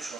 curso.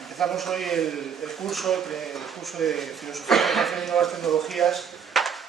Empezamos hoy el, curso, el, curso de Filosofía, Educación y Nuevas Tecnologías,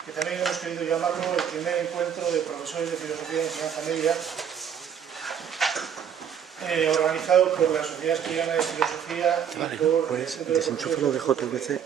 que también hemos querido llamarlo el primer encuentro de profesores de Filosofía y Enseñanza Media, eh, organizado por la Sociedad Estudiana de Filosofía y por el Centro de, de JVC.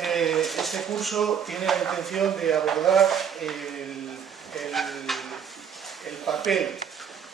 Eh, este curso tiene la intención de abordar el, el, papel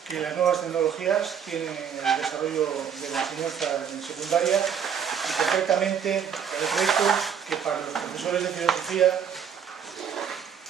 que las nuevas tecnologías tienen en el desarrollo de la enseñanza en secundaria y concretamente el reto que para los profesores de filosofía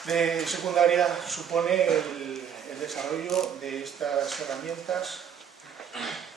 de secundaria supone el, desarrollo de estas herramientas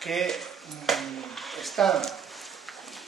que mm, están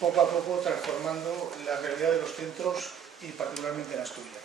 poco a poco transformando la realidad de los centros y particularmente en Asturias.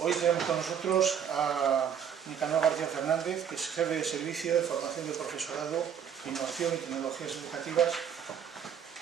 Hoy tenemos con nosotros a Nicanor García Fernández, que es jefe de servicio de formación de profesorado, innovación y tecnologías educativas,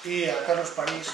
y a Carlos París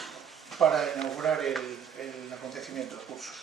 para inaugurar el, acontecimiento, de cursos.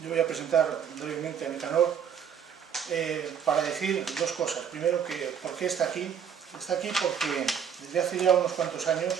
Yo voy a presentar brevemente a Nicanor eh, para decir dos cosas. Primero, que por qué está aquí Está aquí porque desde hace ya unos cuantos años,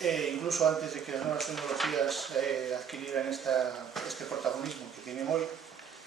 eh, incluso antes de que las nuevas tecnologías eh, adquirieran este protagonismo que tienen hoy,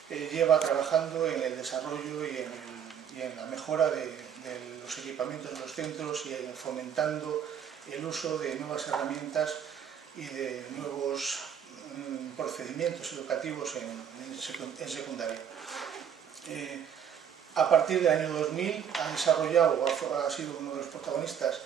eh, lleva trabajando en el desarrollo y en, la mejora de, los equipamientos de los centros y fomentando el uso de nuevas herramientas y de nuevos mm, procedimientos educativos en, secundaria. A partir del año 2000 ha desarrollado, ha sido uno de los protagonistas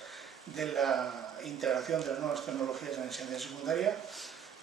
de la integración de las nuevas tecnologías en la enseñanza secundaria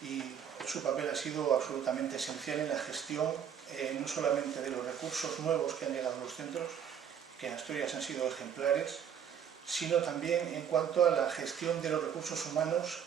y su papel ha sido absolutamente esencial en la gestión eh, no solamente de los recursos nuevos que han llegado a los centros, que en Asturias han sido ejemplares, sino también en cuanto a la gestión de los recursos humanos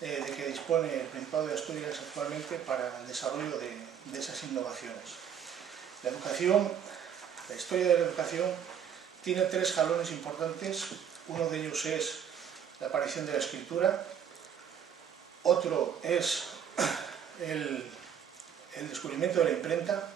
eh, de que dispone el Principado de Asturias actualmente para el desarrollo de, de esas innovaciones. La educación la historia de la educación tiene tres jalones importantes. Uno de ellos es la aparición de la escritura, otro es el, descubrimiento de la imprenta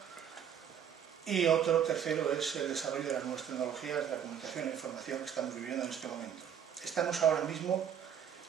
y otro tercero es el desarrollo de las nuevas tecnologías de la comunicación e información que estamos viviendo en este momento. Estamos ahora mismo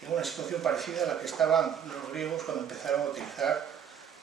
en una situación parecida a la que estaban los griegos cuando empezaron a utilizar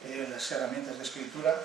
eh, las herramientas de escritura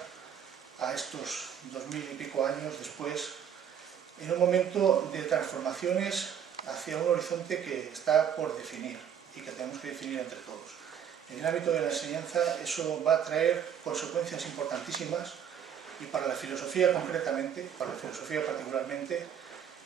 a estos dos mil y pico años después, en un momento de transformaciones hacia un horizonte que está por definir y que tenemos que definir entre todos. En el ámbito de la enseñanza eso va a traer consecuencias importantísimas y para la filosofía concretamente, para la filosofía particularmente,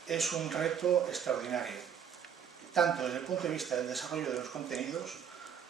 es un reto extraordinario, tanto desde el punto de vista del desarrollo de los contenidos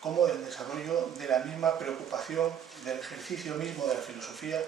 como del desarrollo de la misma preocupación del ejercicio mismo de la filosofía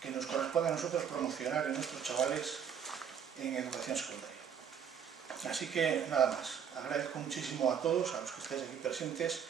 que nos corresponde a nosotros promocionar en nuestros chavales en educación secundaria. Así que nada más, agradezco muchísimo a todos, a los que estáis aquí presentes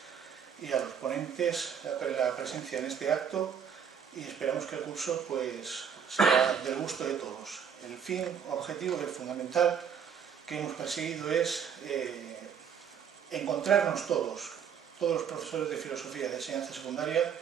y a los ponentes la presencia en este acto y esperamos que el curso pues, sea del gusto de todos. El fin, objetivo y el fundamental que hemos perseguido es eh, encontrarnos todos, todos los profesores de filosofía de enseñanza secundaria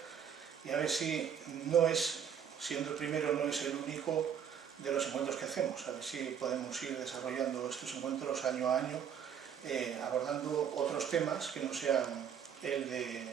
y a ver si no es siendo el primero no es el único de los encuentros que hacemos. A ver si podemos ir desarrollando estos encuentros año a año, eh, abordando otros temas que no sean el de,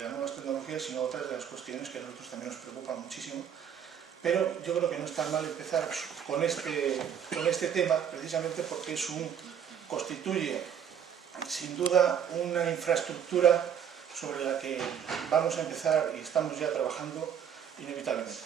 las nuevas tecnologías, sino otras de las cuestiones que a nosotros también nos preocupan muchísimo. Pero yo creo que no está mal empezar con este, con este tema, precisamente porque es un, constituye sin duda una infraestructura sobre la que vamos a empezar y estamos ya trabajando inevitablemente.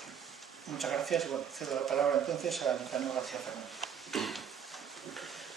Muchas gracias bueno, cedo la palabra entonces a Nicanor García Fernández.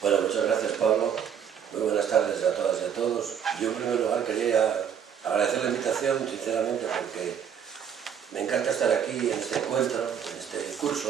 Bueno, muchas gracias Pablo. Muy buenas tardes a todas y a todos. Yo en primer lugar quería agradecer la invitación, sinceramente, porque me encanta estar aquí en este encuentro, en este curso,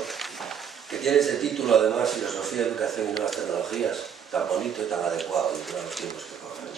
que tiene ese título además Filosofía, Educación y Nuevas Tecnologías, tan bonito y tan adecuado dentro de los tiempos que corren.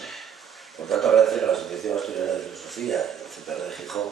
Por tanto, agradecer a la Asociación Asturiana de Filosofía, el CPR de Gijón,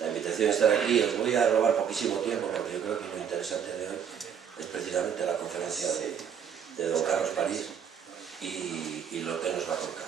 la invitación a estar aquí. Os voy a robar poquísimo tiempo porque yo creo que lo interesante de hoy es precisamente la conferencia de, de don Carlos París, y, lo que nos va a contar.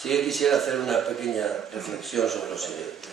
Si Sí quisiera hacer una pequeña reflexión sobre lo siguiente.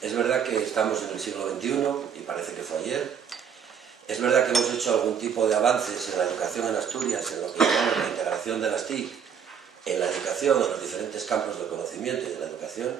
Es verdad que estamos en el siglo XXI y parece que fue ayer. Es verdad que hemos hecho algún tipo de avances en la educación en Asturias, en lo que llamamos la integración de las TIC, en la educación, en los diferentes campos del conocimiento y de la educación.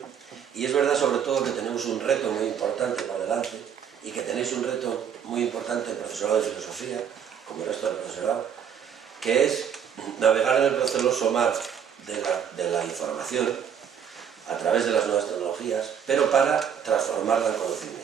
Y es verdad sobre todo que tenemos un reto muy importante por delante y que tenéis un reto muy importante el profesorado de filosofía, como el resto del profesorado, que es navegar en el proceloso mar de la, información a través de las nuevas tecnologías, pero para transformarla en conocimiento.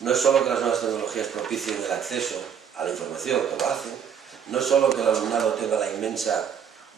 No es solo que las nuevas tecnologías propicien el acceso a la información, que lo hacen, no es solo que el alumnado tenga la inmensa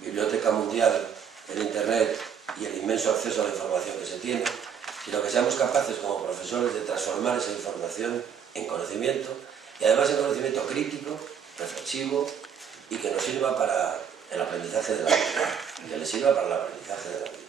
biblioteca mundial, el Internet y el inmenso acceso a la información que se tiene, sino que seamos capaces como profesores de transformar esa información en conocimiento y además en conocimiento crítico, reflexivo y que nos sirva para el aprendizaje de la vida, que le sirva para el aprendizaje de la vida.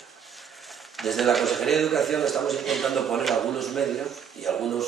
Desde la Consejería de Educación estamos intentando poner algunos medios y algunos,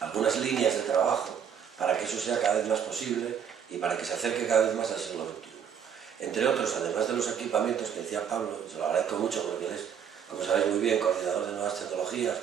algunas líneas de trabajo para que eso sea cada vez más posible y para que se acerque cada vez más al siglo XXI. Entre otros, además de los equipamientos que decía Pablo, se lo agradezco mucho porque él es, como sabéis muy bien, coordinador de nuevas tecnologías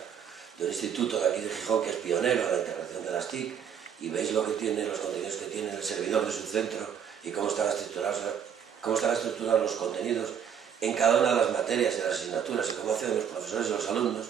de un instituto de aquí de Gijón que es pionero en la integración de las TIC y veis lo que tiene, los contenidos que tiene el servidor de su centro y cómo están estructurados, cómo están estructurados los contenidos en cada una de las materias y las asignaturas y cómo hacen los profesores y los alumnos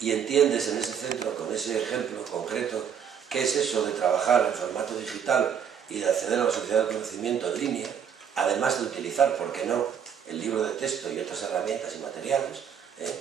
y entiendes en ese centro con ese ejemplo concreto qué es eso de trabajar en formato digital y de acceder a la sociedad del conocimiento en línea, además de utilizar, ¿por qué no?, el libro de texto y otras herramientas y materiales. ¿eh?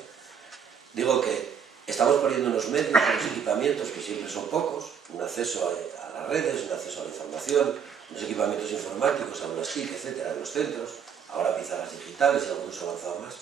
Digo que estamos poniendo unos medios, unos equipamientos que siempre son pocos, un acceso a, las redes, un acceso a la información, unos equipamientos informáticos, a las TIC, etcétera, de los centros, ahora pizarras digitales y algunos avanzados más,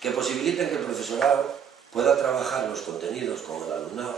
que posibiliten que el profesorado pueda trabajar los contenidos con el alumnado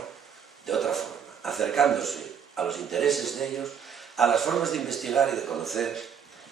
de otra forma, acercándose a los intereses de ellos, a las formas de investigar y de conocer,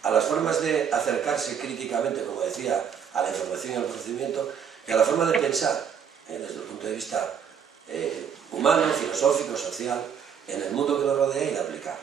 a las formas de acercarse críticamente, como decía, a la información y al conocimiento, y a la forma de pensar, ¿eh? desde el punto de vista eh, humano, filosófico, social, en el mundo que nos rodea y de aplicar.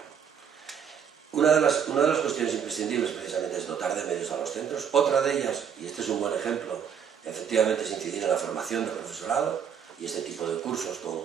Una de, las, una de las cuestiones imprescindibles precisamente es dotar de medios a los centros. Otra de ellas, y este es un buen ejemplo, efectivamente es incidir en la formación del profesorado y este tipo de cursos con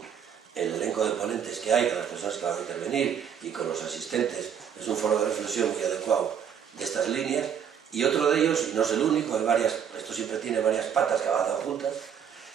el elenco de ponentes que hay, con las personas que van a intervenir y con los asistentes, es un foro de reflexión muy adecuado de estas líneas. Y otro de ellos, y no es el único, hay varias, esto siempre tiene varias patas que avanzan juntas,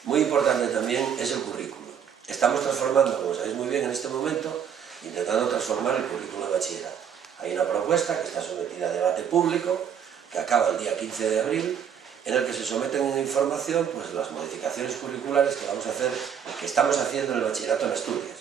muy importante también es el currículo. Estamos transformando, como sabéis muy bien en este momento, intentando transformar el currículo de bachillerato. Hay una propuesta que está sometida a debate público, que acaba el día 15 de abril, en el que se someten en información pues, las modificaciones curriculares que vamos a hacer, que estamos haciendo en el bachillerato en Asturias.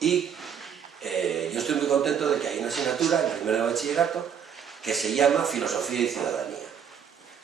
Y eh, yo estoy muy contento de que hay una asignatura, en primero de bachillerato, que se llama Filosofía y Ciudadanía.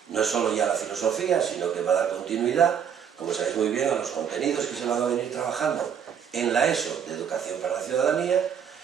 No es solo ya la filosofía, sino que va a dar continuidad, como sabéis muy bien, a los contenidos que se van a venir trabajando en la ESO de Educación para la Ciudadanía,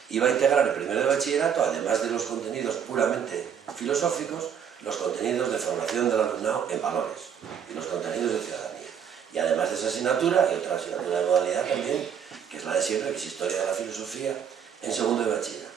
y va a integrar el primero de bachillerato, además de los contenidos puramente filosóficos, los contenidos de formación del alumnado en valores y los contenidos de ciudadanía. Y además de esa asignatura, hay otra asignatura de modalidad también, que es la de siempre, que es Historia de la Filosofía, en segundo de bachillerato.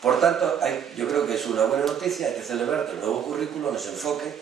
Por tanto, yo creo que es una buena noticia, hay que celebrar que el nuevo currículo nos enfoque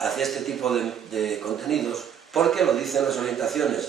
hacia este tipo de contenidos, porque lo dicen las orientaciones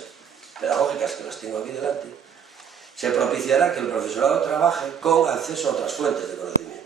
pedagógicas, que las tengo aquí delante, se propiciará que el profesorado trabaje con acceso a otras fuentes de conocimiento,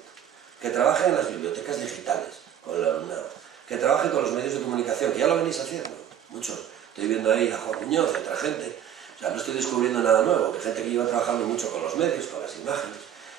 que trabaje en las bibliotecas digitales con el alumnado, que trabaje con los medios de comunicación, que ya lo venís haciendo, muchos. Estoy viendo ahí a Juan Muñoz y otra gente, o sea, no estoy descubriendo nada nuevo, que gente que lleva trabajando mucho con los medios, con las imágenes,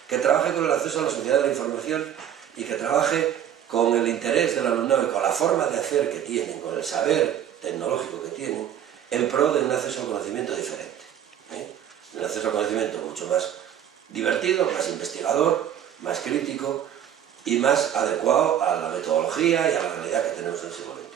que trabaje con el acceso a la sociedad de la información y que trabaje con el interés del alumnado y con la forma de hacer que tienen, con el saber tecnológico que tienen, en pro de un acceso al conocimiento diferente. ¿eh? un acceso al conocimiento mucho más divertido, más investigador, más crítico y más adecuado a la metodología y a la realidad que tenemos en el siglo XXI.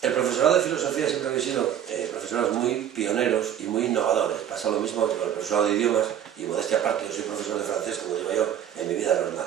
El profesorado de filosofía siempre ha sido eh, muy pioneros y muy innovadores. Pasa lo mismo con el profesorado de idiomas y modestia aparte, yo soy profesor de francés, como digo yo, en mi vida normal.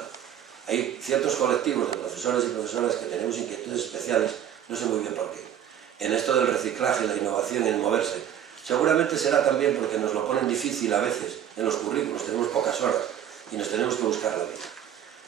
Hay ciertos colectivos de profesores y profesoras que tenemos inquietudes especiales, no sé muy bien por qué. En esto del reciclaje, la innovación, en moverse, Seguramente será también porque nos lo ponen difícil a veces en los currículos, tenemos pocas horas y nos tenemos que buscar la vida.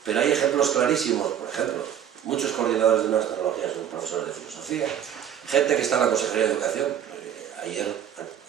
Pero hay ejemplos clarísimos, por ejemplo, muchos coordinadores de nuevas tecnologías son profesores de filosofía, gente que está en la Consejería de Educación, eh, ayer,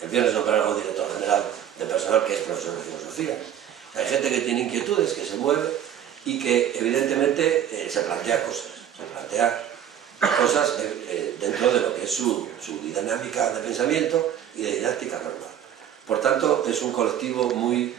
el viernes nombraron un director general de personal que es profesor de filosofía, Hay gente que tiene inquietudes, que se mueve y que evidentemente eh, se plantea cosas, se plantea cosas eh, eh, dentro de lo que es su, su dinámica de pensamiento y de didáctica normal. Por tanto, es un colectivo muy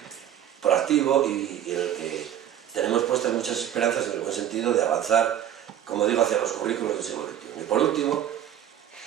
proactivo y, y en el que tenemos puestas muchas esperanzas en el buen sentido de avanzar, como digo, hacia los currículos del siglo XXI. Y por último,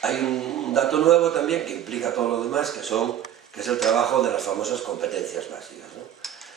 hay un dato nuevo también que implica todo lo demás, que, son, que es el trabajo de las famosas competencias básicas. ¿no?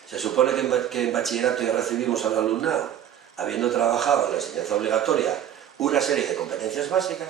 Se supone que en, que en bachillerato ya recibimos al alumnado, habiendo trabajado en la enseñanza obligatoria, una serie de competencias básicas,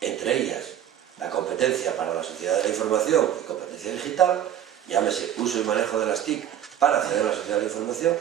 entre ellas la competencia para la sociedad de la información y competencia digital, llámese uso y manejo de las TIC para acceder a la sociedad de la información,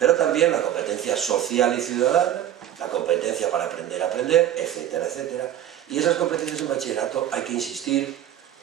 pero también la competencia social y ciudadana, la competencia para aprender a aprender, etcétera, etcétera. Y esas competencias en bachillerato hay que insistir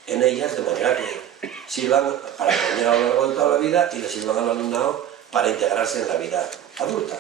en ellas de manera que sirvan para aprender a lo largo de toda la vida y le sirvan al alumnado para integrarse en la vida adulta,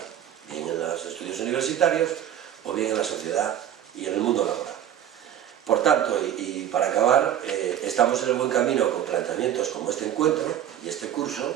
bien en los estudios universitarios o bien en la sociedad y en el mundo laboral. Por tanto, y, y para acabar, eh, estamos en el buen camino con planteamientos como este encuentro y este curso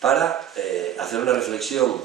para eh, hacer una reflexión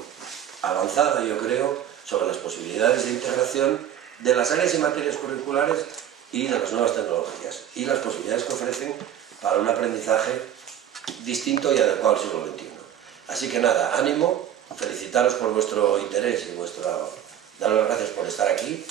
avanzada, yo creo, sobre las posibilidades de integración de las áreas y materias curriculares y de las nuevas tecnologías y las posibilidades que ofrecen para un aprendizaje distinto y adecuado al siglo XXI. Así que nada, ánimo, felicitaros por vuestro interés y vuestro... daros las gracias por estar aquí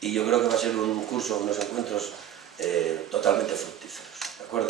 y yo creo que va a ser un curso, unos encuentros eh, totalmente fructíferos. ¿De acuerdo?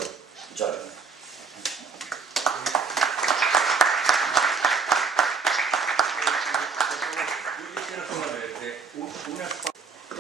Muchas gracias.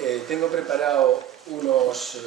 Eh, tengo preparado unos eh,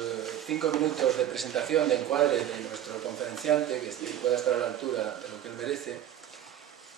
cinco minutos de presentación, de encuadre de nuestro conferenciante, que pueda estar a la altura de lo que él merece,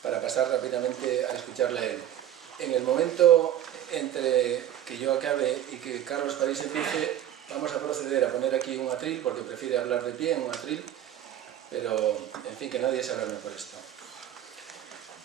para pasar rápidamente a escucharle a él. En el momento entre que yo acabe y que Carlos París empiece, vamos a proceder a poner aquí un atril, porque prefiere hablar de pie en un atril, pero en fin, que nadie se alarme por esto.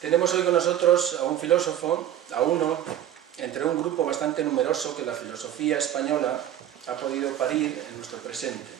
Tenemos hoy con nosotros a un filósofo, a uno, entre un grupo bastante numeroso que la filosofía española ha podido parir en nuestro presente,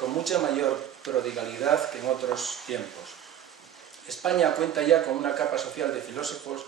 con mucha mayor prodigalidad que en otros tiempos. España cuenta ya con una capa social de filósofos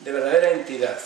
de verdadera entidad,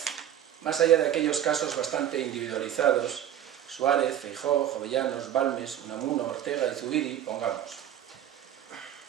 más allá de aquellos casos bastante individualizados, Suárez, Feijó, Jovellanos, Balmes, Unamuno, Ortega y Zubiri, pongamos.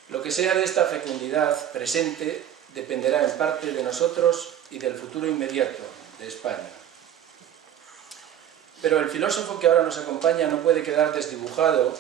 Lo que sea de esta fecundidad presente dependerá en parte de nosotros y del futuro inmediato de España. Pero el filósofo que ahora nos acompaña no puede quedar desdibujado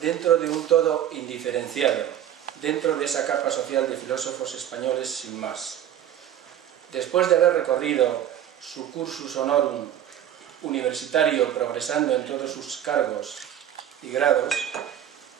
dentro de un todo indiferenciado, dentro de esa capa social de filósofos españoles sin más. Después de haber recorrido su cursus honorum universitario progresando en todos sus cargos y grados,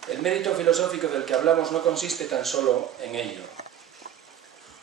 el mérito filosófico del que hablamos no consiste tan solo en ello,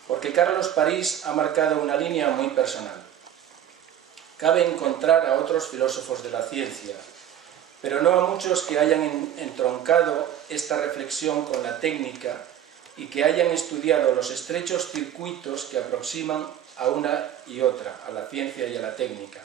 porque Carlos París ha marcado una línea muy personal. Cabe encontrar a otros filósofos de la ciencia, pero no a muchos que hayan entroncado esta reflexión con la técnica y que hayan estudiado los estrechos circuitos que aproximan a una y otra, a la ciencia y a la técnica.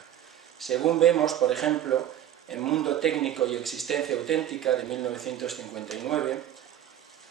Según vemos, por ejemplo, en Mundo Técnico y Existencia Auténtica de 1959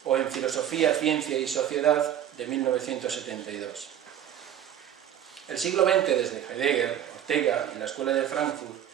o en Filosofía, Ciencia y Sociedad de 1972. El siglo XX, desde Heidegger, Ortega y la Escuela de Frankfurt,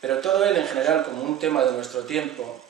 pero todo él en general como un tema de nuestro tiempo,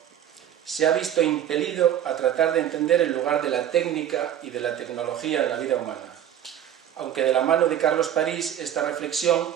se ha visto impelido a tratar de entender el lugar de la técnica y de la tecnología en la vida humana. Aunque de la mano de Carlos París esta reflexión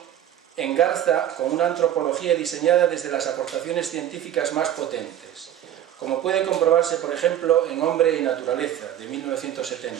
engarza con una antropología diseñada desde las aportaciones científicas más potentes, como puede comprobarse, por ejemplo, en Hombre y Naturaleza, de 1970,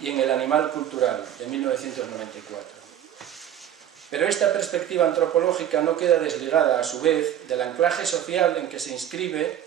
y en El animal cultural, de 1994. Pero esta perspectiva antropológica no queda desligada, a su vez, del anclaje social en que se inscribe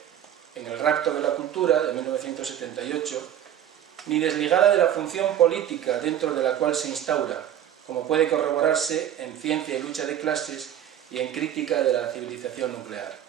en el Rapto de la Cultura, de 1978, ni desligada de la función política dentro de la cual se instaura, como puede corroborarse en Ciencia y lucha de clases y en Crítica de la civilización nuclear.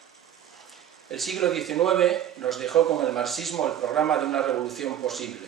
El siglo XIX nos dejó con el marxismo el programa de una revolución posible.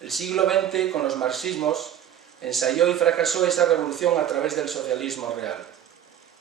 El siglo XX, con los marxismos, ensayó y fracasó esa revolución a través del socialismo real.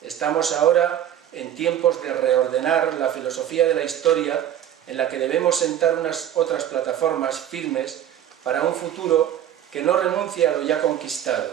Estamos ahora en tiempos de reordenar la filosofía de la historia en la que debemos sentar unas otras plataformas firmes para un futuro que no renuncie a lo ya conquistado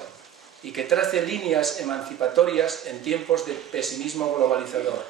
y que trace líneas emancipatorias en tiempos de pesimismo globalizador,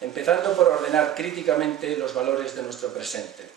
empezando por ordenar críticamente los valores de nuestro presente.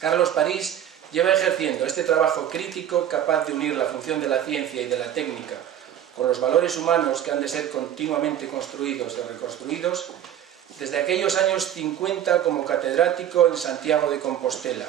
Carlos París lleva ejerciendo este trabajo crítico capaz de unir la función de la ciencia y de la técnica con los valores humanos que han de ser continuamente construidos y reconstruidos desde aquellos años 50 como catedrático en Santiago de Compostela,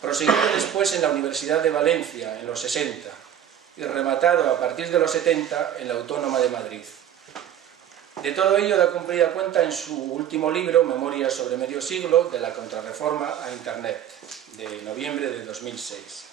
proseguido después en la Universidad de Valencia en los 60 y rematado a partir de los 70 en la Autónoma de Madrid. De todo ello da cumplida cuenta en su último libro, Memorias sobre medio siglo, de la contrarreforma a Internet, de noviembre de 2006.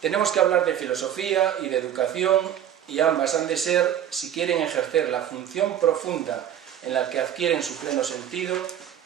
Tenemos que hablar de filosofía y de educación y ambas han de ser, si quieren ejercer la función profunda en la que adquieren su pleno sentido,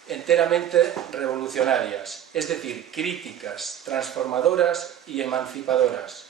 enteramente revolucionarias, es decir, críticas, transformadoras y emancipadoras.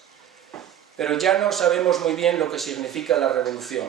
Pero ya no sabemos muy bien lo que significa la revolución.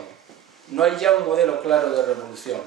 No hay ya un modelo claro de revolución.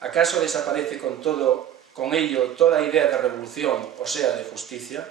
¿Acaso desaparece con todo, con ello, toda idea de revolución, o sea, de justicia?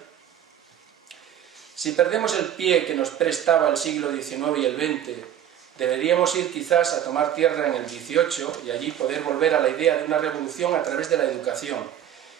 Si perdemos el pie que nos prestaba el siglo XIX y el XX, deberíamos ir quizás a tomar tierra en el XVIII y allí poder volver a la idea de una revolución a través de la educación,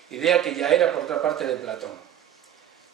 idea que ya era por otra parte de Platón.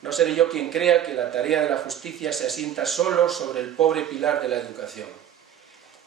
No seré yo quien crea que la tarea de la justicia se asienta solo sobre el pobre pilar de la educación.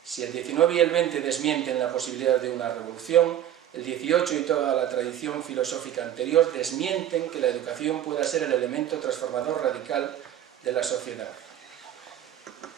Si el XIX y el XX desmienten la posibilidad de una revolución, el XVIII y toda la tradición filosófica anterior desmienten que la educación pueda ser el elemento transformador radical de la sociedad.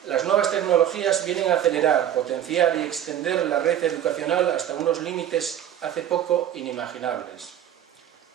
Las nuevas tecnologías vienen a acelerar, potenciar y extender la red educacional hasta unos límites hace poco inimaginables.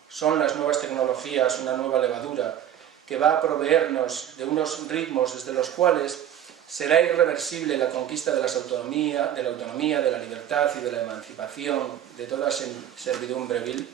Son las nuevas tecnologías una nueva levadura que va a proveernos de unos ritmos desde los cuales será irreversible la conquista de, las autonomía, de la autonomía, de la libertad y de la emancipación de toda servidumbre vil.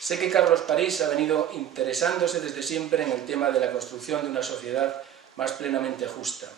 Sé que Carlos París ha venido interesándose desde siempre en el tema de la construcción de una sociedad más plenamente justa.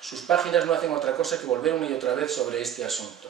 Sus páginas no hacen otra cosa que volver una y otra vez sobre este asunto.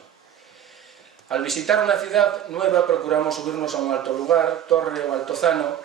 Al visitar una ciudad nueva procuramos subirnos a un alto lugar, torre o altozano,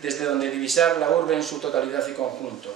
desde donde divisar la urbe en su totalidad y conjunto.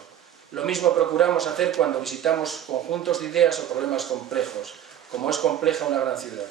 Lo mismo procuramos hacer cuando visitamos conjuntos de ideas o problemas complejos, como es compleja una gran ciudad.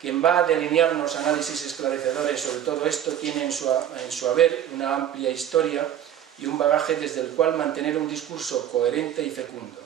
Quien va a delinearnos análisis esclarecedores sobre todo esto tiene en su, en su haber una amplia historia y un bagaje desde el cual mantener un discurso coherente y fecundo.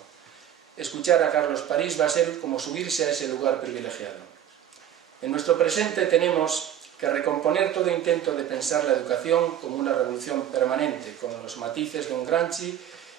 Escuchar a Carlos París va a ser como subirse a ese lugar privilegiado. En nuestro presente tenemos que recomponer todo intento de pensar la educación como una revolución permanente, con los matices de un Gramsci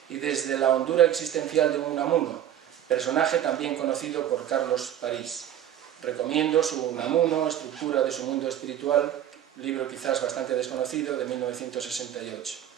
y desde la hondura existencial de un Unamuno, personaje también conocido por Carlos París. Recomiendo su Unamuno, Estructura de su mundo espiritual, libro quizás bastante desconocido de 1968.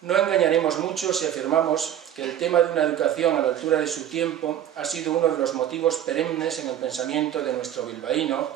No engañaremos mucho si afirmamos que el tema de una educación a la altura de su tiempo ha sido uno de los motivos perennes en el pensamiento de nuestro bilbaíno,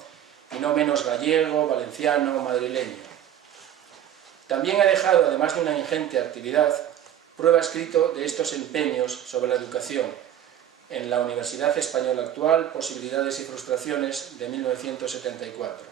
y no menos gallego, valenciano, madrileño. También ha dejado, además de una ingente actividad, prueba escrito de estos empeños sobre la educación en la Universidad Española Actual, Posibilidades y Frustraciones, de 1974.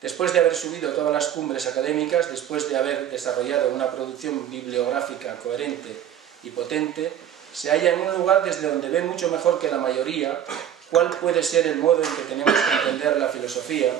Después de haber subido todas las cumbres académicas, después de haber desarrollado una producción bibliográfica coherente y potente, se halla en un lugar desde donde ve mucho mejor que la mayoría cuál puede ser el modo en que tenemos que entender la filosofía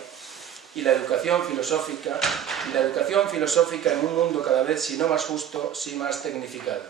y la educación filosófica, y la educación filosófica en un mundo cada vez, si no más justo, si más tecnificado.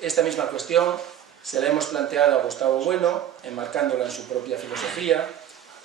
Esta misma cuestión se la hemos planteado a Gustavo Bueno, enmarcándola en su propia filosofía,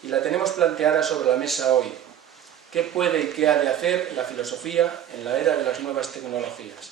y la tenemos planteada sobre la mesa hoy, qué puede y qué ha de hacer la filosofía en la era de las nuevas tecnologías.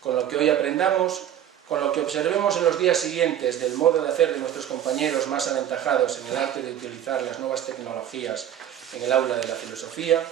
Con lo que hoy aprendamos, con lo que observemos en los días siguientes del modo de hacer de nuestros compañeros más aventajados en el arte de utilizar las nuevas tecnologías en el aula de la filosofía,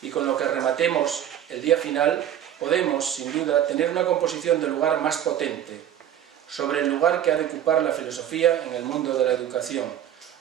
y con lo que rematemos el día final, podemos, sin duda, tener una composición de lugar más potente sobre el lugar que ha de ocupar la filosofía en el mundo de la educación,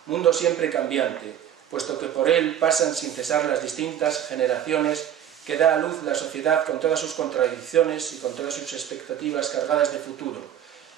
mundo siempre cambiante, puesto que por él pasan sin cesar las distintas generaciones que da a luz la sociedad con todas sus contradicciones y con todas sus expectativas cargadas de futuro,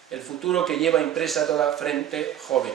el futuro que lleva impresa toda frente joven.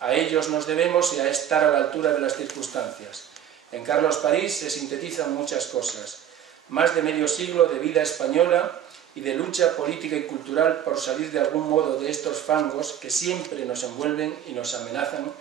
A ellos nos debemos y a estar a la altura de las circunstancias. En Carlos París se sintetizan muchas cosas. más de medio siglo de vida española y de lucha política y cultural por salir de algún modo de estos fangos que siempre nos envuelven y nos amenazan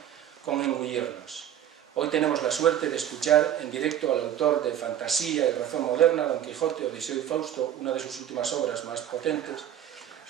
con engullirnos. Hoy tenemos la suerte de escuchar en directo al autor de Fantasía y Razón Moderna, Don Quijote, Odiseo y Fausto, una de sus últimas obras más potentes.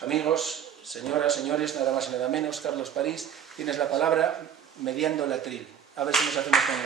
Amigos, señoras, señores, nada más y nada menos, Carlos París, tienes la palabra mediando el atril. A ver si nos hacemos con él.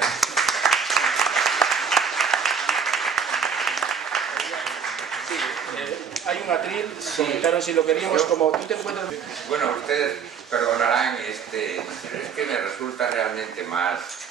hay un atril, comentaron si lo queríamos como tú te encuentras... Bueno, ustedes perdonarán, este, es que me resulta realmente más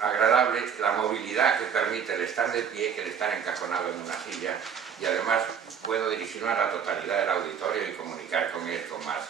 agradable la movilidad que permite el estar de pie que el estar encajonado en una silla y además puedo dirigirme a la totalidad del auditorio y comunicar con él con más,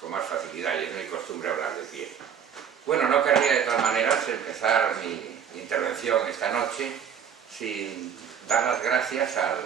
con más facilidad y es mi costumbre hablar de pie. Bueno, no querría de todas maneras empezar mi intervención esta noche sin dar las gracias al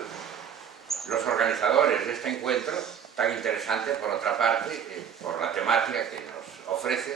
los organizadores de este encuentro, tan interesante por otra parte, eh, por la temática que nos ofrece,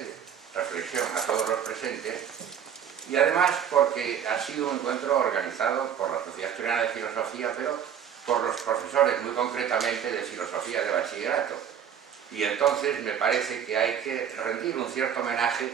reflexión a todos los presentes, y además porque ha sido un encuentro organizado por la Sociedad Asturiana de Filosofía, pero por los profesores, muy concretamente de Filosofía de Bachillerato. Y entonces me parece que hay que rendir un cierto homenaje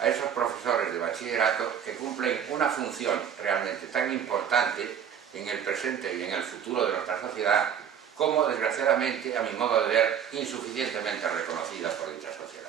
a esos profesores de bachillerato que cumplen una función realmente tan importante en el presente y en el futuro de nuestra sociedad, como desgraciadamente, a mi modo de ver, insuficientemente reconocida por dicha sociedad.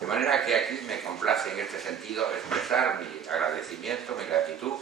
De manera que aquí me complace en este sentido expresar mi agradecimiento, mi gratitud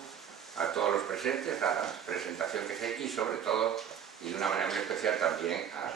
a todos los presentes, a la presentación que se y sobre todo, y de una manera muy especial también al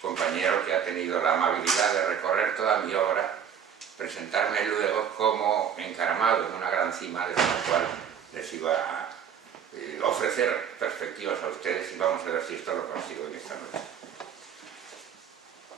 compañero que ha tenido la amabilidad de recorrer toda mi obra, presentarme luego como encaramado en una gran cima de la cual les iba a eh, ofrecer perspectivas a ustedes y vamos a ver si esto lo consigo en esta noche.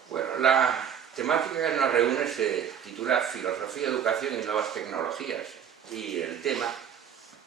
Bueno, la temática que nos reúne se titula Filosofía, Educación y Nuevas Tecnologías y el tema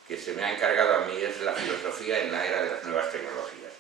que se me ha encargado a mí es la filosofía en la era de las nuevas tecnologías.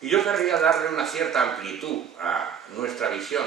Y yo querría darle una cierta amplitud a nuestra visión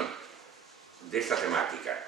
de esta temática,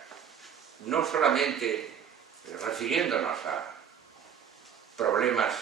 no solamente refiriéndonos a problemas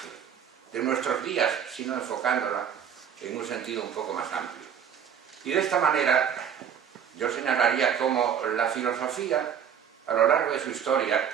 de nuestros días, sino enfocándola en un sentido un poco más amplio. Y de esta manera yo señalaría cómo la filosofía, a lo largo de su historia,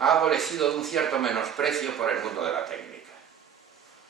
ha adolecido de un cierto menosprecio por el mundo de la técnica.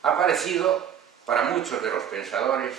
Ha parecido, para muchos de los pensadores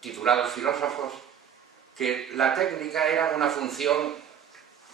titulados filósofos, que la técnica era una función,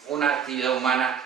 una actividad humana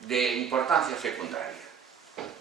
de importancia secundaria,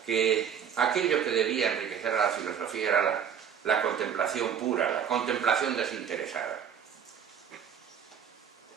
que aquello que debía enriquecer a la filosofía era la, contemplación pura, la contemplación desinteresada.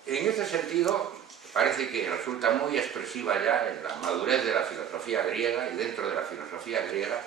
En este sentido, parece que resulta muy expresiva ya en la madurez de la filosofía griega y dentro de la filosofía griega,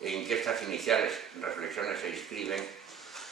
en que estas iniciales reflexiones se inscriben,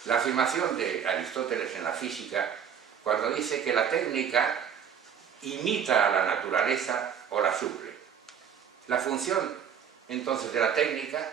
la afirmación de Aristóteles en la física, cuando dice que la técnica imita a la naturaleza o la suple. La función entonces de la técnica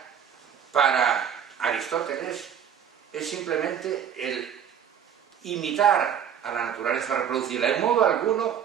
para Aristóteles es simplemente el imitar a la naturaleza, reproducirla, en modo alguno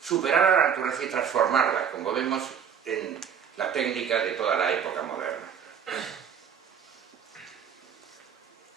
superar a la naturaleza y transformarla, como vemos en la técnica de toda la época moderna.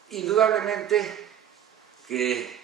Indudablemente que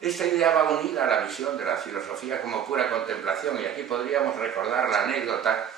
esta idea va unida a la visión de la filosofía como pura contemplación, y aquí podríamos recordar la anécdota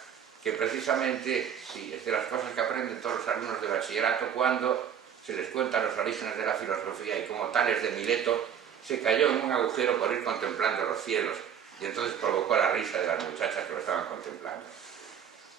que precisamente, sí, es de las cosas que aprenden todos los alumnos de bachillerato cuando se les cuentan los orígenes de la filosofía y como Tales de Mileto se cayó en un agujero por ir contemplando los cielos y entonces provocó la risa de las muchachas que lo estaban contemplando.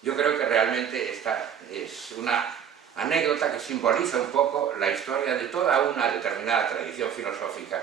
Yo creo que realmente esta es una anécdota que simboliza un poco la historia de toda una determinada tradición filosófica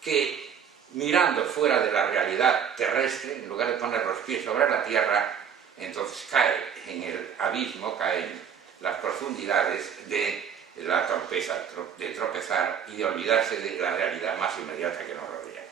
que mirando fuera de la realidad terrestre, en lugar de poner los pies sobre la tierra, entonces cae en el abismo, cae en las profundidades de la torpeza, de tropezar y de olvidarse de la realidad más inmediata que nos rodea.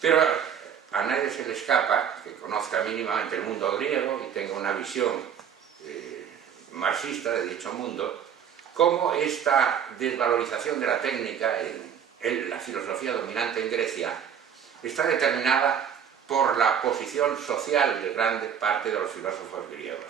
Pero a nadie se le escapa que conozca mínimamente el mundo griego y tenga una visión eh, marxista de dicho mundo, cómo esta desvalorización de la técnica en la filosofía dominante en Grecia está determinada por la posición social de grande parte de los filósofos griegos.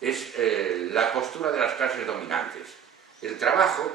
es eh, la postura de las clases dominantes. El trabajo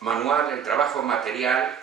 manual, el trabajo material,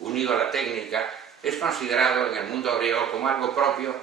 unido a la técnica, es considerado en el mundo griego como algo propio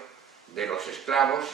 de los esclavos,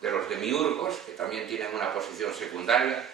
de los demiurgos, que también tienen una posición secundaria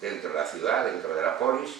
dentro de la ciudad, dentro de la polis,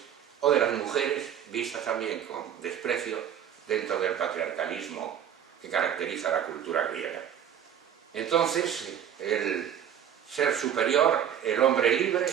o de las mujeres, vistas también con desprecio dentro del patriarcalismo que caracteriza la cultura griega. Entonces, el ser superior, el hombre libre,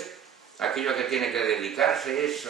aquello que tiene que dedicarse es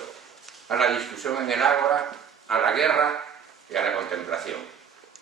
a la discusión en el ágora, a la guerra y a la contemplación,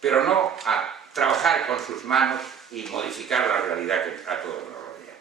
pero no a trabajar con sus manos y modificar la realidad que a todos nos rodea.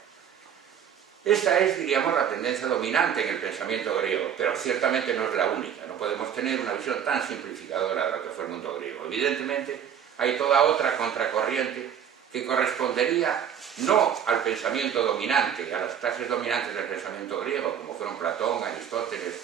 Esta es, diríamos, la tendencia dominante en el pensamiento griego, pero ciertamente no es la única. No podemos tener una visión tan simplificadora de lo que fue el mundo griego. Evidentemente, hay toda otra contracorriente que correspondería no al pensamiento dominante, a las clases dominantes del pensamiento griego, como fueron Platón, Aristóteles,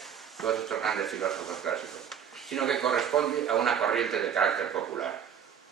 todos estos grandes filósofos clásicos, sino que corresponde a una corriente de carácter popular.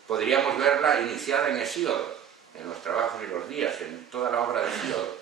Podríamos verla iniciada en Hesíodo, en los trabajos y los días, en toda la obra de Hesíodo.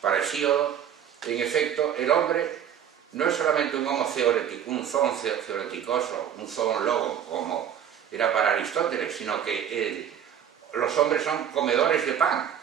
Para Hesíodo, en efecto, el hombre no es solamente un homo teórico, un zon teoreticoso, un zon logo, como era para Aristóteles, sino que los hombres son comedores de pan.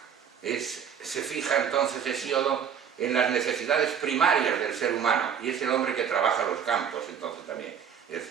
Se fija entonces Hesíodo en las necesidades primarias del ser humano, y es el hombre que trabaja los campos, entonces también, es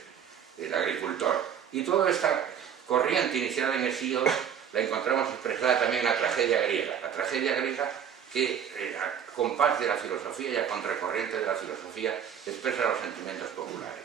el agricultor. Y toda esta corriente iniciada en Hesíodo la encontramos expresada también en la tragedia griega, la tragedia griega que eh, a compás de la filosofía y a contracorriente de la filosofía expresa los sentimientos populares.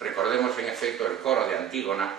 Recordemos en efecto el coro de Antígona,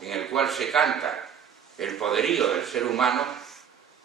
en el cual se canta el poderío del ser humano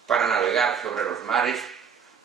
para navegar sobre los mares,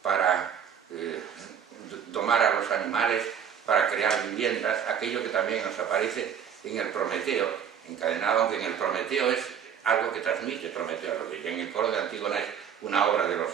para eh, domar a los animales, para crear viviendas, aquello que también nos aparece en el Prometeo, encadenado, aunque en el Prometeo es algo que transmite Prometeo a los en el coro de Antígona es una obra de los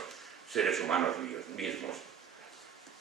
seres humanos mismos.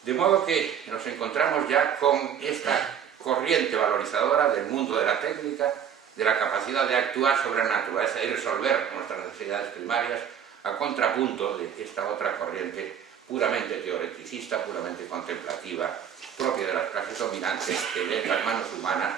De modo que nos encontramos ya con esta corriente valorizadora del mundo de la técnica, de la capacidad de actuar sobre la naturaleza y resolver nuestras necesidades primarias, a contrapunto de esta otra corriente puramente teoreticista, puramente contemplativa, propia de las clases dominantes que ven las manos humanas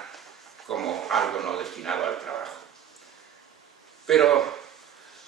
como algo no destinado al trabajo. Pero,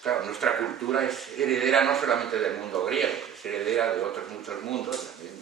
claro, nuestra cultura es heredera no solamente del mundo griego, es heredera de otros muchos mundos, también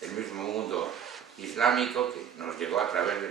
del mismo mundo islámico que nos llegó a través de,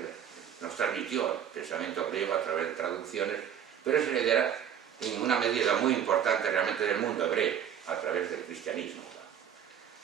nos transmitió el pensamiento griego a través de traducciones, pero es heredera en una medida muy importante realmente del mundo hebreo, a través del cristianismo.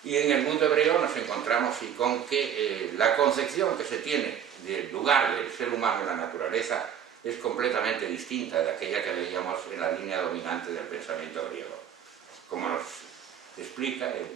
Y en el mundo hebreo nos encontramos y con que eh, la concepción que se tiene del lugar del ser humano en la naturaleza es completamente distinta de aquella que veíamos en la línea dominante del pensamiento griego. Como nos explica el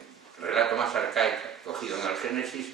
relato más arcaico cogido en el Génesis,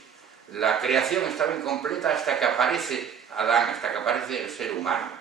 la creación estaba incompleta hasta que aparece Adán, hasta que aparece el ser humano.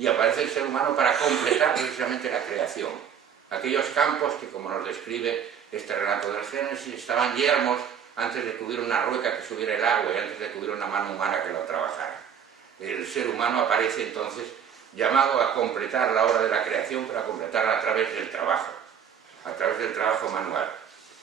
Y aparece el ser humano para completar precisamente la creación. Aquellos campos que, como nos describe este relato del Génesis, estaban yermos antes de que hubiera una rueca que subiera el agua y antes de que hubiera una mano humana que lo trabajara el ser humano aparece entonces llamado a completar la obra de la creación, pero a completarla a través del trabajo, a través del trabajo manual.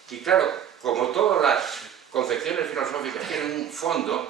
Y claro, como todas las concepciones filosóficas tienen un fondo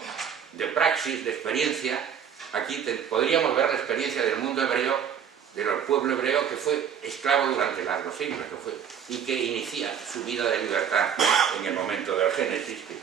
de praxis, de experiencia, aquí podríamos ver la experiencia del mundo hebreo, del pueblo hebreo que fue esclavo durante largos siglos y que inicia su vida de libertad en el momento del Génesis, que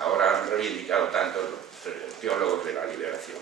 ahora han reivindicado tanto los teólogos de la liberación.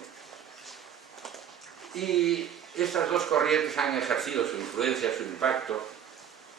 Y estas dos corrientes han ejercido su influencia, su impacto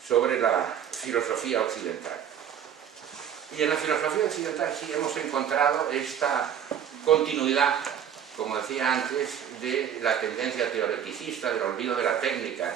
sobre la filosofía occidental. Y en la filosofía occidental sí hemos encontrado esta continuidad, como decía antes, de la tendencia teoreticista, del olvido de la técnica.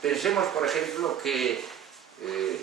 Pensemos, por ejemplo, que eh,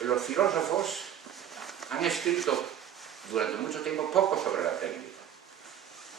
los filósofos han escrito durante mucho tiempo poco sobre la técnica.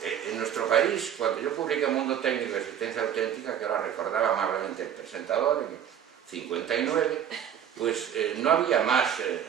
Eh, en nuestro país, cuando yo publiqué Mundo Técnico de Existencia Auténtica, que ahora recordaba amablemente el presentador, en 59, pues eh, no había más eh,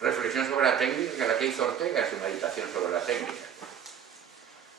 reflexión sobre la técnica que la que hizo Ortega en su meditación sobre la técnica.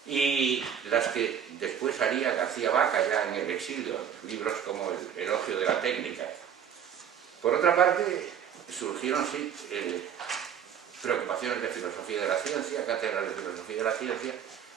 Y las que después haría García Vaca ya en el exilio, libros como El elogio de la técnica. Por otra parte, surgieron sí eh, preocupaciones de filosofía de la ciencia, cátedras de filosofía de la ciencia,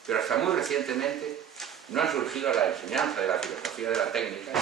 pero hasta muy recientemente no ha surgido la enseñanza de la filosofía de la técnica,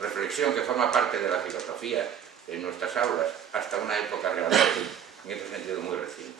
reflexión que forma parte de la filosofía en nuestras aulas hasta una época realmente, en este sentido, muy reciente.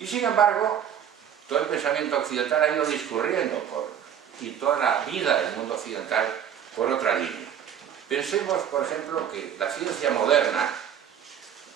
Y sin embargo, todo el pensamiento occidental ha ido discurriendo por, y toda la vida del mundo occidental por otra línea. Pensemos, por ejemplo, que la ciencia moderna,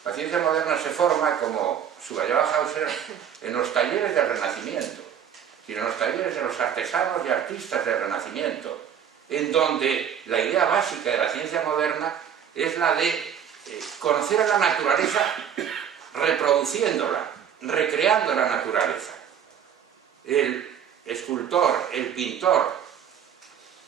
la ciencia moderna se forma, como subrayaba Hauser, en los talleres del Renacimiento, y en los talleres de los artesanos y artistas del Renacimiento, en donde la idea básica de la ciencia moderna es la de eh, conocer a la naturaleza reproduciéndola, recreando la naturaleza. El escultor, el pintor,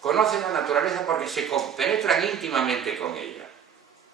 conocen la naturaleza porque se compenetran íntimamente con ella.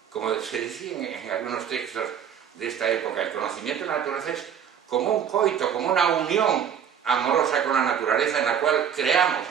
Como se decía en, algunos textos de esta época, el conocimiento de la naturaleza es como un coito, como una unión amorosa con la naturaleza en la cual creamos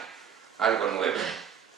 algo nuevo.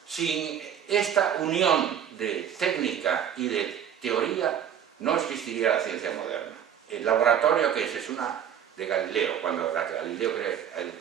Sin esta unión de técnica y de teoría no existiría la ciencia moderna. El laboratorio que es, es una de Galileo, cuando Galileo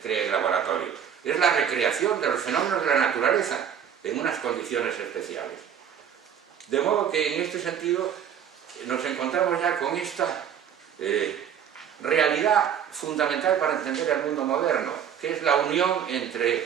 crea, el laboratorio, es la recreación de los fenómenos de la naturaleza en unas condiciones especiales. De modo que en este sentido nos encontramos ya con esta eh, realidad fundamental para entender el mundo moderno, que es la unión entre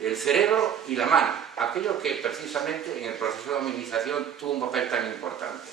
el cerebro y la mano, aquello que precisamente en el proceso de hominización tuvo un papel tan importante,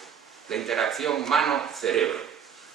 la interacción mano-cerebro,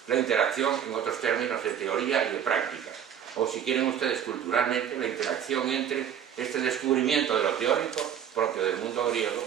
la interacción, en otros términos, de teoría y de práctica, o si quieren ustedes culturalmente, la interacción entre este descubrimiento de lo teórico propio del mundo griego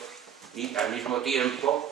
y al mismo tiempo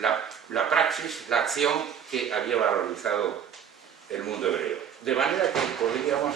la, la praxis, la acción que había valorizado el mundo hebreo. De manera que podríamos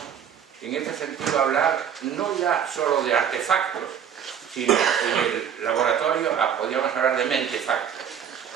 en este sentido hablar no ya solo de artefactos, sino en el laboratorio ah, podríamos hablar de mentefactos,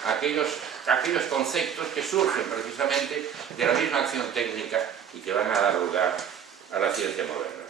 aquellos, aquellos conceptos que surgen precisamente de la misma acción técnica y que van a dar lugar a la ciencia moderna.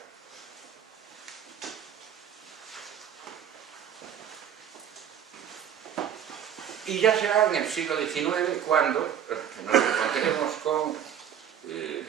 Y ya será en el siglo XIX cuando nos encontremos con eh,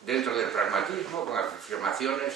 dentro del pragmatismo, con afirmaciones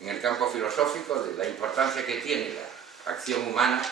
en el campo filosófico de la importancia que tiene la acción humana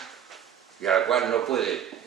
y a la cual no puede eh,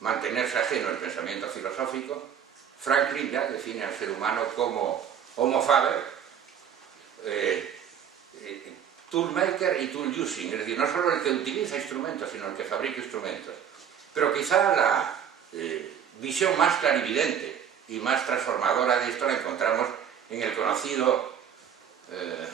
mantenerse ajeno el pensamiento filosófico, Franklin ya define al ser humano como homo faber, eh, toolmaker y tool using, es decir, no solo el que utiliza instrumentos, sino el que fabrica instrumentos. Pero quizá la visión más clarividente y más transformadora de esto la encontramos en el conocido, eh,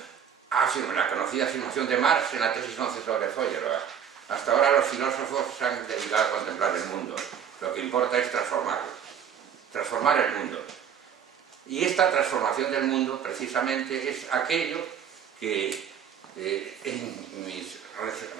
la conocida afirmación de Marx en la tesis 11 sobre Feuerbach. Hasta ahora los filósofos se han dedicado a contemplar el mundo. Lo que importa es transformarlo, transformar el mundo. Y esta transformación del mundo precisamente es aquello que eh, en mis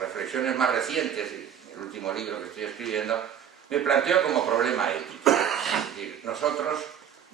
reflexiones más recientes, el último libro que estoy escribiendo, me planteo como problema ético. Es decir, nosotros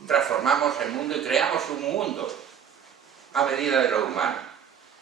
transformamos el mundo y creamos un mundo a medida de lo humano.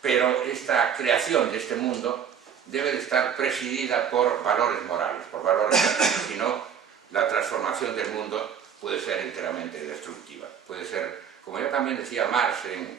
Pero esta creación de este mundo debe de estar presidida por valores morales, por valores si no, la transformación del mundo puede ser enteramente destructiva. Puede ser, como ya también decía Marx en,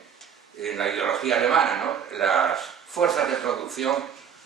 en la ideología alemana, ¿no? las fuerzas de producción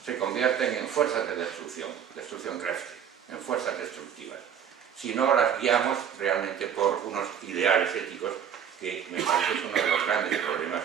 se convierten en fuerzas de destrucción, destrucción crece, en fuerzas destructivas si no las guiamos realmente por unos ideales éticos que me parece es uno de los grandes problemas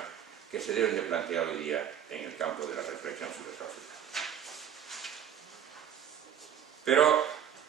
que se deben de plantear hoy día en el campo de la reflexión filosófica. Pero,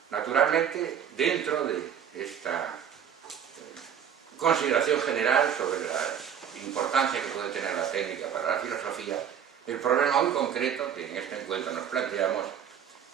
naturalmente, dentro de esta eh, consideración general sobre la importancia que puede tener la técnica para la filosofía, el problema muy concreto que en este encuentro nos planteamos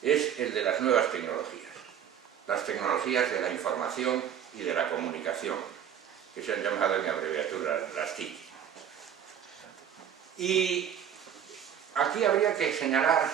es el de las nuevas tecnologías las tecnologías de la información y de la comunicación, que se han llamado en abreviatura las TIC. Y aquí habría que señalar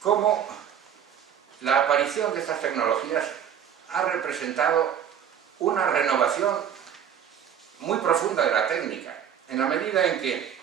cómo la aparición de estas tecnologías ha representado una renovación muy profunda de la técnica, en la medida en que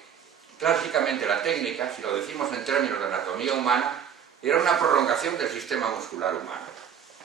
clásicamente la técnica, si lo decimos en términos de anatomía humana, era una prolongación del sistema muscular humano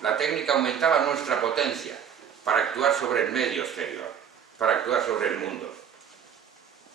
La técnica aumentaba nuestra potencia para actuar sobre el medio exterior, para actuar sobre el mundo.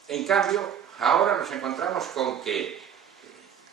En cambio, ahora nos encontramos con que,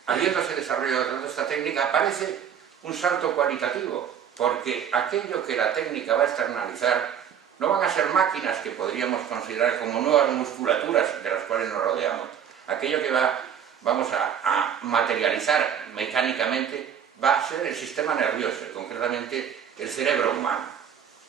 habiéndose desarrollado esta técnica, aparece un salto cualitativo, porque aquello que la técnica va a externalizar no van a ser máquinas que podríamos considerar como nuevas musculaturas de las cuales nos rodeamos. Aquello que va, vamos a, a materializar mecánicamente va a ser el sistema nervioso, concretamente el cerebro humano.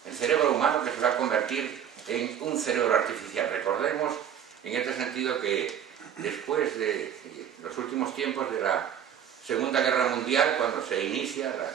El cerebro humano que se va a convertir en un cerebro artificial. Recordemos en este sentido que después de los últimos tiempos de la Segunda Guerra Mundial, cuando se inicia la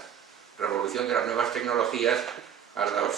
revolución de las nuevas tecnologías, a los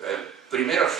eh, primeros,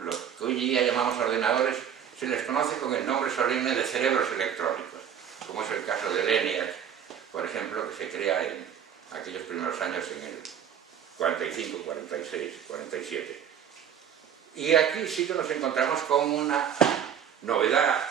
los que hoy día llamamos ordenadores, se les conoce con el nombre solemne de cerebros electrónicos, como es el caso de ENIAC, por ejemplo, que se crea en aquellos primeros años en el 45, 46, 47. Y aquí sí que nos encontramos con una novedad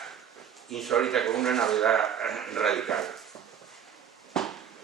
insólita, con una novedad radical.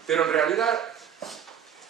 Pero en realidad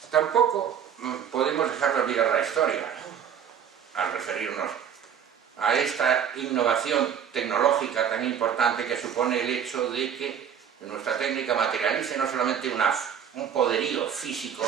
tampoco podemos dejar de olvidar la historia al referirnos a esta innovación tecnológica tan importante que supone el hecho de que nuestra técnica materialice no solamente un poderío físico,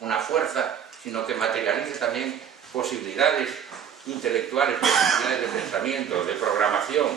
una fuerza, sino que materialice también posibilidades intelectuales, posibilidades de pensamiento, de programación,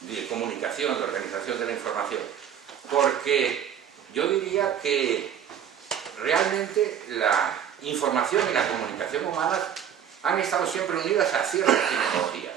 de comunicación, de organización de la información. Porque yo diría que realmente la información y la comunicación humanas han estado siempre unidas a ciertas tecnologías.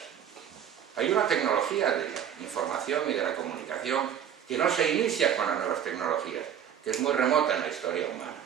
Hay una tecnología de la información y de la comunicación que no se inicia con las nuevas tecnologías, que es muy remota en la historia humana.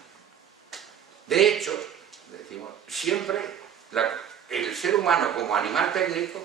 De hecho, decimos, siempre el ser humano como animal técnico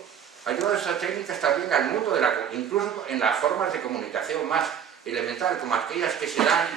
ha llevado esas técnicas también al mundo, de la, incluso en las formas de comunicación más elementales, como aquellas que se dan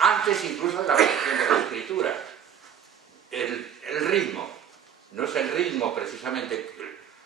antes incluso de la función de la escritura. el ritmo, no es el ritmo precisamente,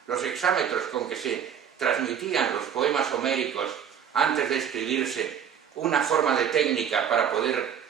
los exámetros con que se transmitían los poemas homéricos antes de escribirse, una forma de técnica para poder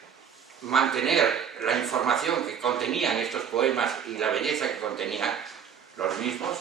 mantener la información que contenían estos poemas y la belleza que contenían los mismos,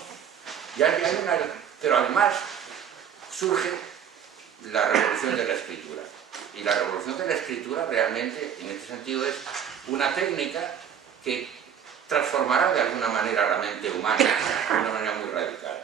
hay una, pero además surge la revolución de la escritura. Y la revolución de la escritura realmente, en este sentido, es una técnica que transformará de alguna manera la mente humana, de una manera muy radical.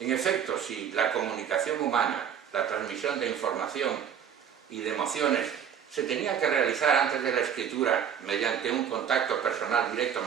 En efecto, si la comunicación humana, la transmisión de información y de emociones se tenía que realizar antes de la escritura mediante un contacto personal directo,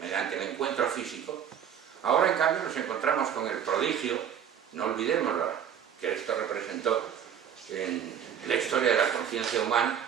mediante el encuentro físico, ahora en cambio nos encontramos con el prodigio, no olvidemos que esto representó en la historia de la conciencia humana,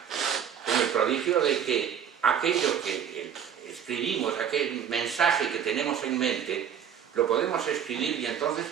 con el prodigio de que aquello que escribimos, aquel mensaje que tenemos en mente, lo podemos escribir y entonces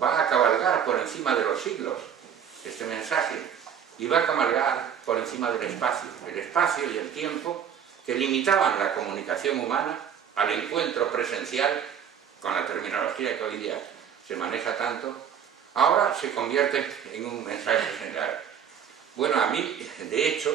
va a cabalgar por encima de los siglos este mensaje y va a cabalgar por encima del espacio, el espacio y el tiempo que limitaban la comunicación humana al encuentro presencial con la terminología que hoy día se maneja tanto, ahora se convierte en un mensaje general. Bueno, a mí, de hecho,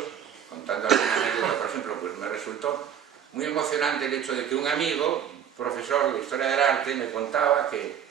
contando alguna anécdota, por ejemplo, pues me resultó muy emocionante el hecho de que un amigo, profesor de Historia del Arte, me contaba que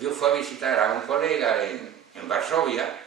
yo fue a visitar a un colega en, en Varsovia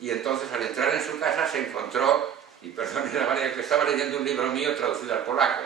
y entonces al entrar en su casa se encontró, y perdone la manera que estaba leyendo un libro mío traducido al polaco.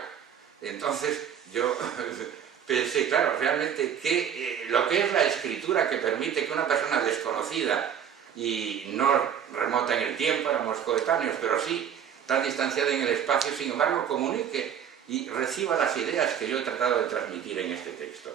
Entonces yo pensé, claro, realmente que, eh, lo que es la escritura que permite que una persona desconocida y no remota en el tiempo, éramos coetáneos, pero sí tan distanciada en el espacio, sin embargo, comunique y reciba las ideas que yo he tratado de transmitir en este texto.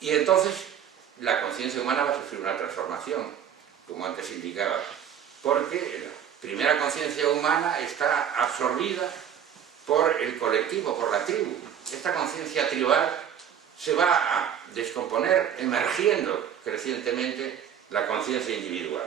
Y entonces la conciencia humana va a sufrir una transformación, como antes indicaba, porque la primera conciencia humana está absorbida por el colectivo, por la tribu. Esta conciencia tribal se va a descomponer emergiendo crecientemente la conciencia individual.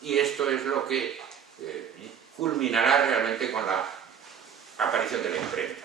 Y esto es lo que eh, culminará realmente con la aparición de la imprenta.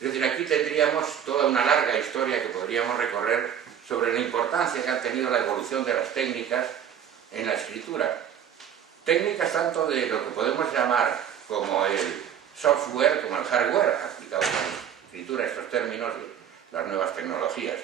Es decir, aquí tendríamos toda una larga historia que podríamos recorrer sobre la importancia que ha tenido la evolución de las técnicas en la escritura. Técnicas tanto de lo que podemos llamar como el software como el hardware, aplicado a la escritura, estos términos de las nuevas tecnologías.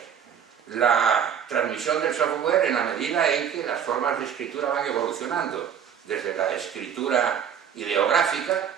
La transmisión del software en la medida en que las formas de escritura van evolucionando, desde la escritura ideográfica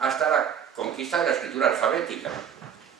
hasta la conquista de la escritura alfabética.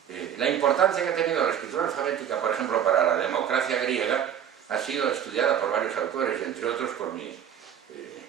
Eh, la importancia que ha tenido la escritura alfabética, por ejemplo, para la democracia griega, ha sido estudiada por varios autores, entre otros por mi eh,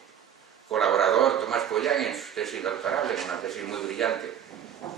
colaborador Tomás Pollán en su tesis doctoral, en una tesis muy brillante.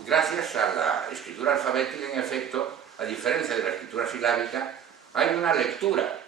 Gracias a la escritura alfabética, en efecto, a diferencia de la escritura silábica, hay una lectura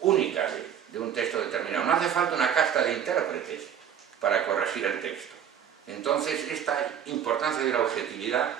única de un texto determinado. No hace falta una casta de intérpretes para corregir el texto. Entonces, esta importancia de la objetividad,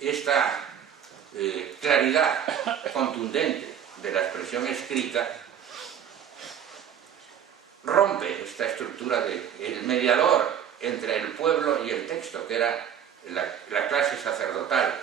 esta eh, claridad contundente de la expresión escrita, rompe esta estructura del el mediador entre el pueblo y el texto, que era la, la clase sacerdotal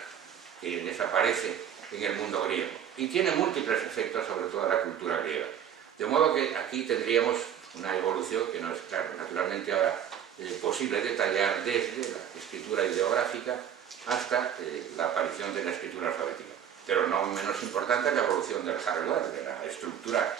que desaparece en el mundo griego. Y tiene múltiples efectos sobre toda la cultura griega. De modo que aquí tendríamos una evolución que no es, claro, naturalmente ahora eh, posible detallar desde la escritura ideográfica hasta eh, la aparición de la escritura alfabética. Pero no menos importante la evolución del hardware, de la estructura,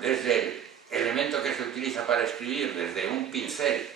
desde el elemento que se utiliza para escribir, desde un pincel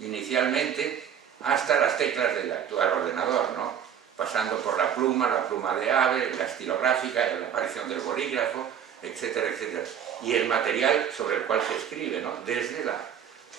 inicialmente, hasta las teclas del actual ordenador, ¿no? pasando por la pluma, la pluma de ave, la estilográfica, la aparición del bolígrafo, etcétera, etcétera. Y el material sobre el cual se escribe, ¿no? desde la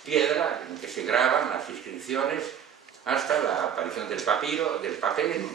piedra en que se graban las inscripciones hasta la aparición del papiro, del papel.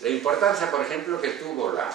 La importancia, por ejemplo, que tuvo la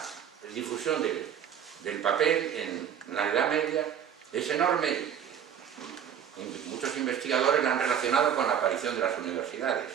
difusión del, papel en la Edad Media es enorme. Muchos investigadores la han relacionado con la aparición de las universidades.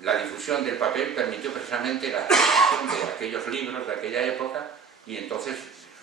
la difusión del papel permitió precisamente la difusión de aquellos libros de aquella época y entonces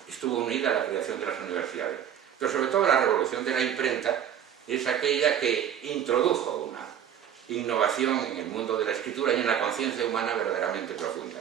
estuvo unida a la creación de las universidades. Pero sobre todo la revolución de la imprenta es aquella que introdujo una innovación en el mundo de la escritura y en la conciencia humana verdaderamente profunda.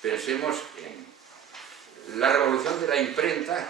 Pensemos en la revolución de la imprenta,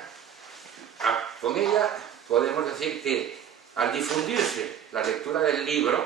con ella podemos decir que al difundirse la lectura del libro,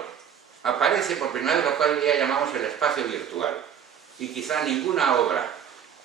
aparece por primera vez lo cual ya llamamos el espacio virtual. Y quizá ninguna obra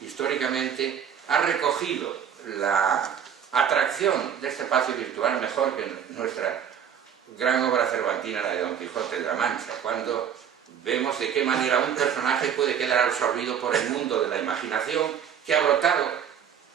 históricamente ha recogido la atracción de este espacio virtual mejor que nuestra gran obra cervantina, la de Don Quijote de la Mancha, cuando vemos de qué manera un personaje puede quedar absorbido por el mundo de la imaginación que ha brotado,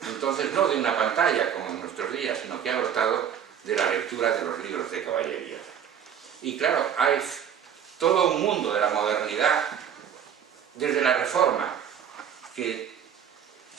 entonces no de una pantalla como en nuestros días, sino que ha brotado de la lectura de los libros de caballería. Y claro, hay todo un mundo de la modernidad, desde la Reforma, que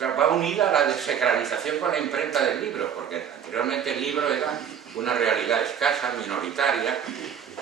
va unida a la desacralización con la imprenta del libro, porque anteriormente el libro era una realidad escasa, minoritaria.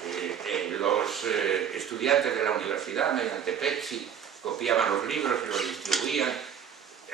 Eh, eh, los eh, estudiantes de la universidad, mediante Pepsi, copiaban los libros y los distribuían.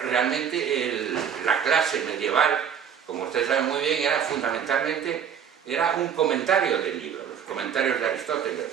Realmente la clase medieval, como ustedes saben muy bien, era fundamentalmente era un comentario del libro, los comentarios de Aristóteles,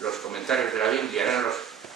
los comentarios de la Biblia,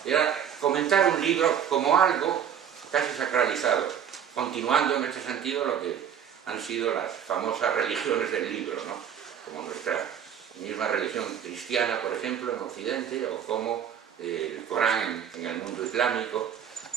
era comentar un libro como algo casi sacralizado, continuando en este sentido lo que han sido las famosas religiones del libro, ¿no? como nuestra misma religión cristiana, por ejemplo, en Occidente, o como eh, el Corán en, el mundo islámico.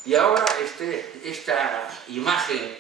Y ahora este, esta imagen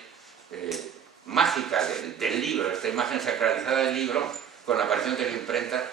eh, mágica del, libro, esta imagen sacralizada del libro, con la aparición de la imprenta,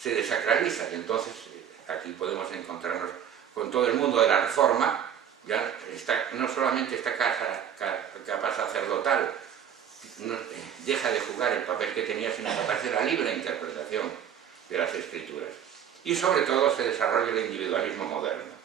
se desacraliza. Y entonces eh, aquí podemos encontrarnos con todo el mundo de la reforma, ya no solamente esta casa, capa sacerdotal, deja de jugar el papel que tenía, sino que aparece la libre interpretación de las escrituras. Y sobre todo se desarrolla el individualismo moderno.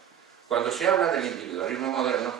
Cuando se habla del individualismo moderno,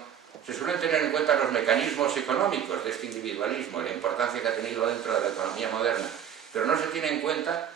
se suelen tener en cuenta los mecanismos económicos de este individualismo, la importancia que ha tenido dentro de la economía moderna, pero no se tiene en cuenta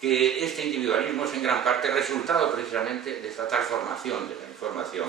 que este individualismo es en gran parte resultado precisamente de esta transformación de la información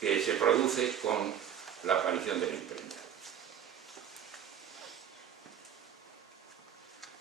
que se produce con la aparición del imprenta.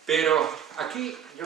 Pero aquí yo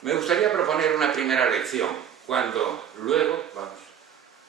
me gustaría proponer una primera lección, cuando luego vamos,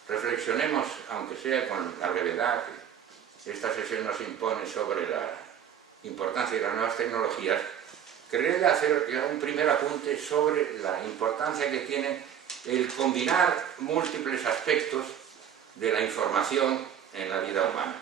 reflexionemos, aunque sea con la brevedad que esta sesión nos impone sobre la importancia de las nuevas tecnologías, querría hacer un primer apunte sobre la importancia que tiene el combinar múltiples aspectos de la información en la vida humana.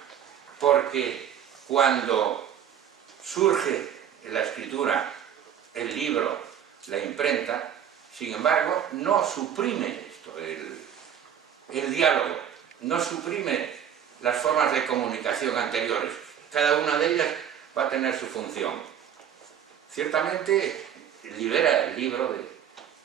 Porque cuando surge la escritura, el libro, la imprenta, sin embargo, no suprime esto, el, el diálogo, no suprime las formas de comunicación anteriores. Cada una de ellas va a tener su función. Ciertamente libera el libro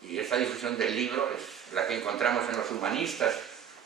y esa difusión del libro es la que encontramos en los humanistas.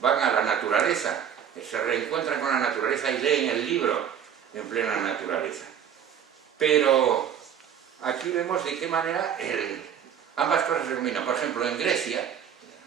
Van a la naturaleza, se reencuentran con la naturaleza y leen el libro en plena naturaleza. Pero aquí vemos de qué manera ambas cosas se combinan. Por ejemplo, en Grecia,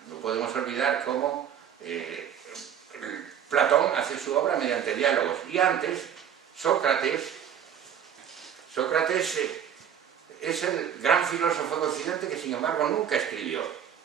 no podemos olvidar cómo eh, Platón hace su obra mediante diálogos. Y antes, Sócrates, Sócrates eh, es el gran filósofo de Occidente que sin embargo nunca escribió,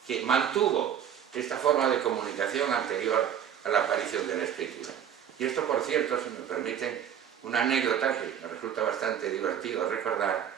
que mantuvo esta forma de comunicación anterior a la aparición de la escritura. Y esto, por cierto, si me permiten, una anécdota que me resulta bastante divertido recordar,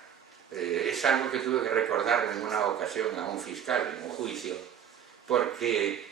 eh, es algo que tuve que recordar en una ocasión a un fiscal en un juicio, porque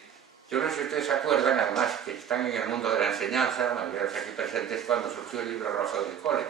yo no sé si ustedes se acuerdan, además que están en el mundo de la enseñanza, los aquí presentes, cuando surgió el libro rojo del cole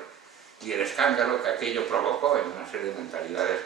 y el escándalo que aquello provocó en una serie de mentalidades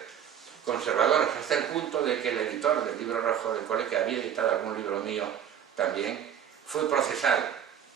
conservadoras, hasta el punto de que el editor del libro rojo del cole, que había editado algún libro mío también, fue procesado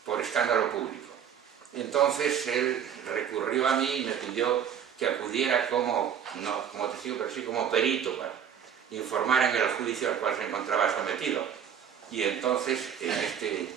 por escándalo público. Entonces él recurrió a mí y me pidió que acudiera como, no como testigo, pero sí como perito para informar en el juicio al cual se encontraba sometido y entonces en este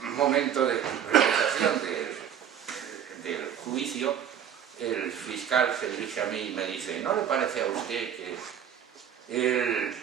momento de presentación del, juicio, el fiscal se dirige a mí y me dice, ¿no le parece a usted que el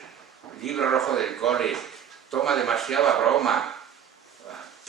libro rojo del cole toma demasiada broma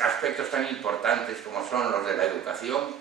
aspectos tan importantes como son los de la educación?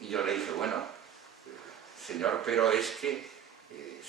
Y yo le dije, bueno, señor, pero es que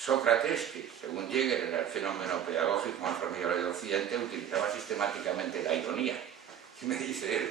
Sócrates, que según Jäger era el fenómeno pedagógico más formidable del Occidente, utilizaba sistemáticamente la ironía. Y me dice él,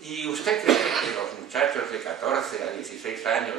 ¿y usted cree que los muchachos de 14 a 16 años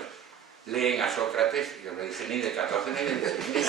leen a Sócrates? Y yo le dije, ni de 14 ni de 16,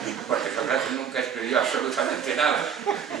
porque Sócrates nunca escribió absolutamente nada.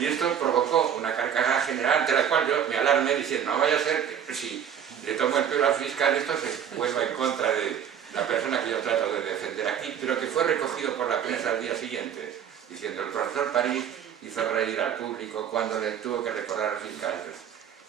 Y esto provocó una carcajada general, ante la cual yo me alarmé diciendo, no vaya a ser que si le tomo el pelo al fiscal esto se vuelva en contra de la persona que yo trato de defender aquí, pero que fue recogido por la prensa al día siguiente, diciendo el profesor París hizo reír al público cuando le tuvo que recordar al fiscal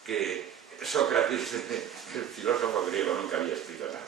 que Sócrates, el filósofo griego, nunca había escrito nada.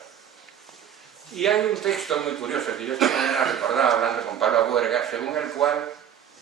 Y hay un texto muy curioso que yo esta mañana recordaba hablando con Pablo Buerga, según el cual,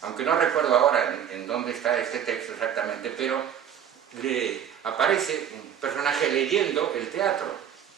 aunque no recuerdo ahora en, en dónde está este texto exactamente, pero le aparece un personaje leyendo el teatro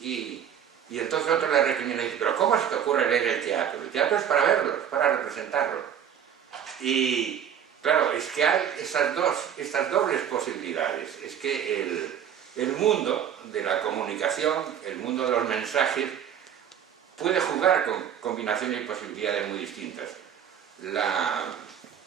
y y entonces otro le recrimina y dice, pero ¿cómo se te ocurre leer el teatro? El teatro es para verlo, es para representarlo. Y claro, es que hay esas dos, estas dobles posibilidades. Es que el, el mundo de la comunicación, el mundo de los mensajes, puede jugar con combinaciones y posibilidades muy distintas. La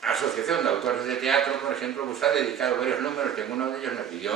Asociación de Autores de Teatro, por ejemplo, pues ha dedicado varios números, en uno de ellos me pidió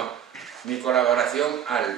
mi colaboración al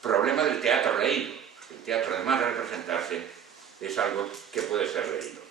problema del teatro leído el teatro, además de representarse, es algo que puede ser leído.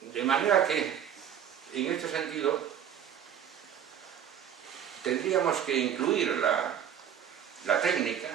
De manera que, en este sentido, tendríamos que incluir la, técnica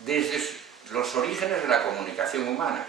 desde los orígenes de la comunicación humana.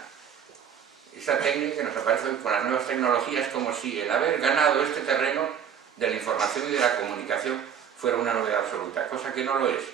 Esa técnica que nos aparece hoy con las nuevas tecnologías como si el haber ganado este terreno de la información y de la comunicación fuera una novedad absoluta, cosa que no lo es.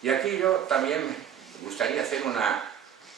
Y aquí yo también me gustaría hacer una,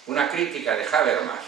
una crítica de Habermas,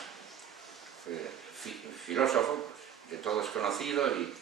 eh, filósofo pues, de todos conocido y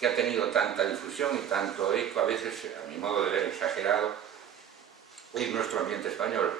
que ha tenido tanta difusión y tanto eco, a veces, a mi modo de ver, exagerado, en nuestro ambiente español.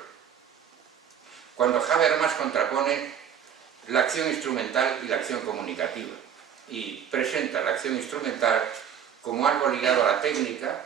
Cuando Habermas contrapone la acción instrumental y la acción comunicativa y presenta la acción instrumental como algo ligado a la técnica,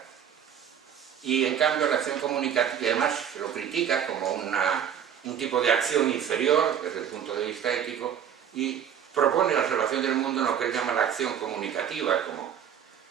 y en cambio la acción comunicativa, y además lo critica como un tipo de acción inferior desde el punto de vista ético y propone la observación del mundo en lo que él llama la acción comunicativa. Como...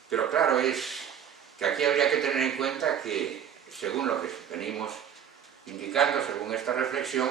Pero claro, es que aquí habría que tener en cuenta que según lo que venimos indicando, según esta reflexión,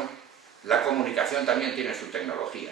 la comunicación también tiene su tecnología.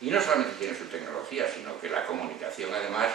Y no solamente tiene su tecnología, sino que la comunicación además,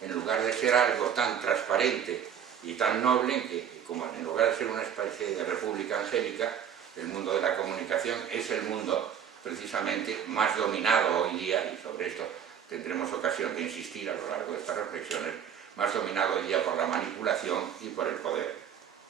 en lugar de ser algo tan transparente y tan noble, que como en lugar de ser una especie de república angélica, el mundo de la comunicación es el mundo precisamente más dominado hoy día, y sobre esto tendremos ocasión de insistir a lo largo de estas reflexiones, más dominado hoy día por la manipulación y por el poder.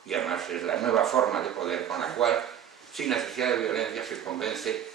Y además es la nueva forma de poder con la cual, sin necesidad de violencia, se convence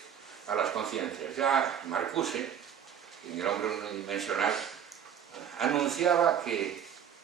a las conciencias. Ya Marcuse, en El hombre unidimensional, anunciaba que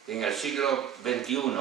en el siglo XXI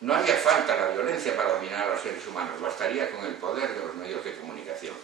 no haría falta la violencia para dominar a los seres humanos, bastaría con el poder de los medios de comunicación.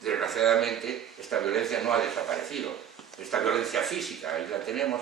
Desgraciadamente, esta violencia no ha desaparecido. Esta violencia física, ahí la tenemos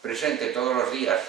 presente todos los días.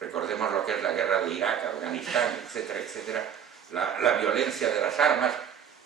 Recordemos lo que es la guerra de Irak, Afganistán, etcétera, etcétera. La, la violencia de las armas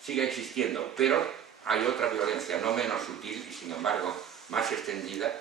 sigue existiendo, pero hay otra violencia no menos sutil y sin embargo más extendida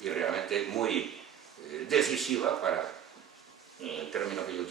y realmente muy eh, decisiva para, el término que yo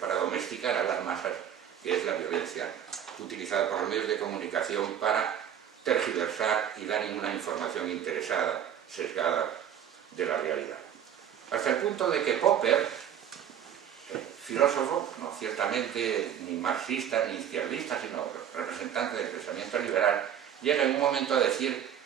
para domesticar a las masas, que es la violencia utilizada por los medios de comunicación para tergiversar y dar una información interesada, sesgada de la realidad. Hasta el punto de que Popper, filósofo, no ciertamente ni marxista ni izquierdista, sino representante del pensamiento liberal, llega en un momento a decir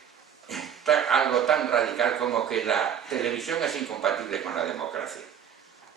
algo tan radical como que la televisión es incompatible con la democracia.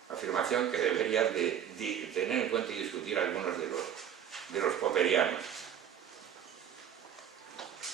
Afirmación que deberían de, tener en cuenta y discutir algunos de los, de los popperianos.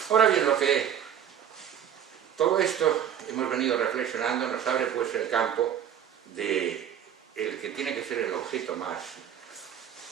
Ahora bien, lo que todo esto hemos venido reflexionando nos abre pues el campo de el que tiene que ser el objeto más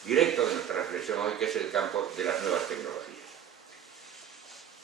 directo de nuestra reflexión hoy, que es el campo de las nuevas tecnologías.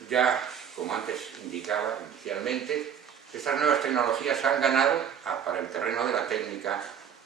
Ya, como antes indicaba inicialmente, estas nuevas tecnologías han ganado para el terreno de la técnica,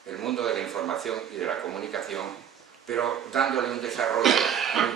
el mundo de la información y de la comunicación, pero dándole un desarrollo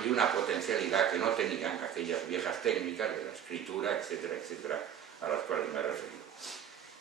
y una potencialidad que no tenían aquellas viejas técnicas de la escritura, etcétera, etcétera, a las cuales me he referido.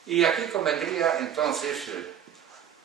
Y aquí convendría entonces eh,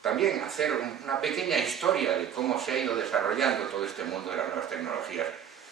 también hacer una pequeña historia de cómo se ha ido desarrollando todo este mundo de las nuevas tecnologías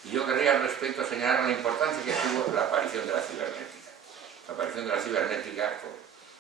y yo querría al respecto señalar la importancia que tuvo la aparición de la cibernética. La aparición de la cibernética,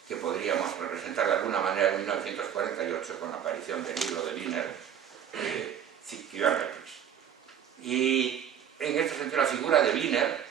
que podríamos representar de alguna manera en 1948 con la aparición del libro de Wiener, eh, Cybernetics. Y en este sentido la figura de Wiener,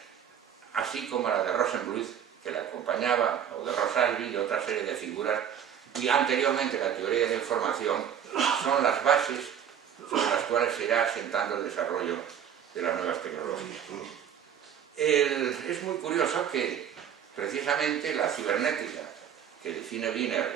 así como la de Rosenbluth, que la acompañaba, o de Rosalvi y otra serie de figuras, y anteriormente la teoría de la información, son las bases sobre las cuales se irá asentando el desarrollo de las nuevas tecnologías. es muy curioso que precisamente la cibernética, que define Wiener,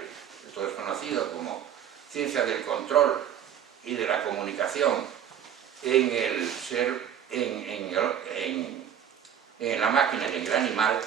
que todo es conocido como ciencia del control y de la comunicación en el ser, en, en la máquina y en el animal,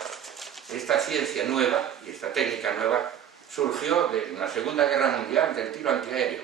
esta ciencia nueva y esta técnica nueva surgió de la Segunda Guerra Mundial del tiro antiaéreo,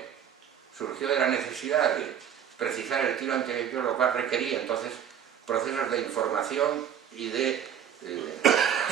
surgió de la necesidad de precisar el tiro antiaéreo, lo cual requería entonces procesos de información y de eh,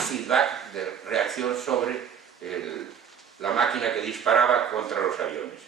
feedback, de reacción sobre la máquina que disparaba contra los aviones.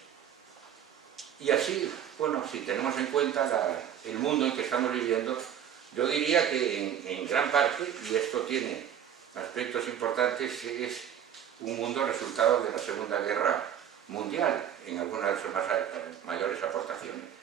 Y así, bueno, si tenemos en cuenta el mundo en que estamos viviendo, yo diría que en, gran parte, y esto tiene aspectos importantes, es un mundo resultado de la Segunda Guerra Mundial, en algunas de sus mayores aportaciones.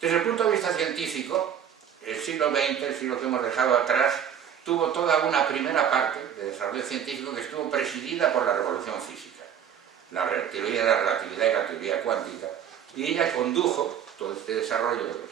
Desde el punto de vista científico, el siglo XX, el siglo que hemos dejado atrás, tuvo toda una primera parte de desarrollo científico que estuvo presidida por la revolución física, la teoría de la relatividad y la teoría cuántica, y ella condujo todo este desarrollo de los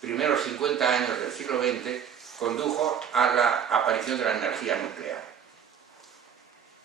primeros 50 años del siglo XX, condujo a la aparición de la energía nuclear.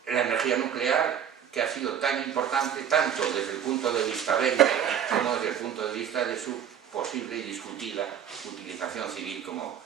La energía nuclear que ha sido tan importante tanto desde el punto de vista bélico como desde el punto de vista de su posible y discutida utilización civil como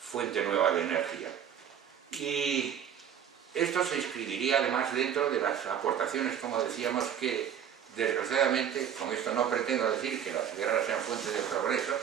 fuente nueva de energía. Y esto se inscribiría además dentro de las aportaciones, como decíamos, que desgraciadamente, con esto no pretendo decir que las guerras sean fuente de progreso,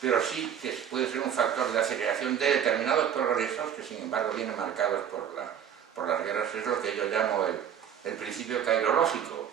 pero sí que puede ser un factor de aceleración de determinados progresos que sin embargo vienen marcados por, la, por las guerras, es lo que yo llamo el, principio cairológico,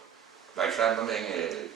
basándome en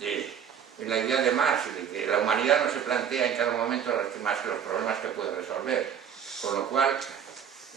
el, en la idea de Marx, de que la humanidad no se plantea en cada momento más que los problemas que puede resolver. Con lo cual,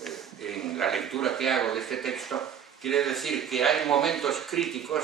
eh, en la lectura que hago de este texto, quiere decir que hay momentos críticos,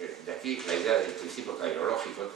eh, de aquí la idea del principio cairológico,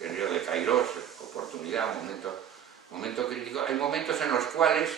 el río de Kairos, oportunidad, momento, momento crítico, hay momentos en los cuales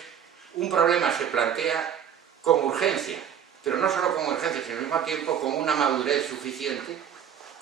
un problema se plantea con urgencia, pero no solo con urgencia, sino al mismo tiempo con una madurez suficiente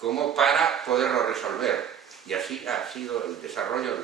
como para poderlo resolver. Y así ha sido el desarrollo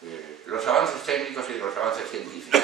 de los avances técnicos y los avances científicos.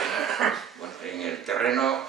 en el terreno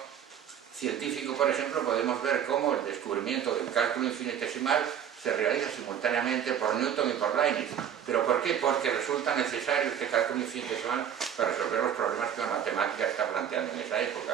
científico, por ejemplo, podemos ver cómo el descubrimiento del cálculo infinitesimal se realiza simultáneamente por Newton y por Leibniz. ¿Pero por qué? Porque resulta necesario este cálculo infinitesimal para resolver los problemas que la matemática está planteando en esa época.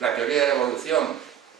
La teoría de la evolución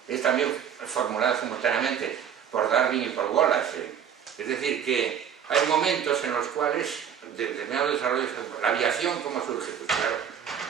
es también formulada simultáneamente por Darwin y por Wallace. Es decir, que hay momentos en los cuales, de determinado desarrollo, la aviación, ¿cómo surge? Pues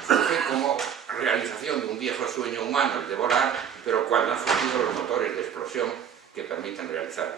surge como realización de un viejo sueño humano, el de volar, pero cuando han surgido los motores de explosión que permiten realizarlo.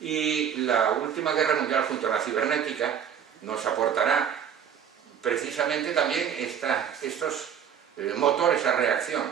Y la última guerra mundial junto a la cibernética nos aportará precisamente también estos eh, motores a reacción.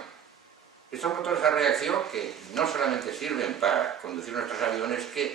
Estos motores a reacción que no solamente sirven para conducir nuestros aviones, que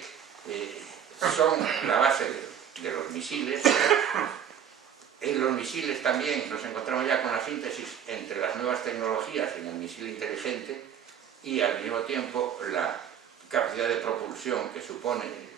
eh, son la base de, los misiles. En los misiles también nos encontramos ya con la síntesis entre las nuevas tecnologías en el misil inteligente y al mismo tiempo la capacidad de propulsión que supone el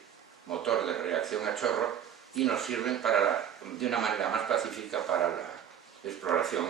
motor de reacción a chorro y nos sirven para de una manera más pacífica para la exploración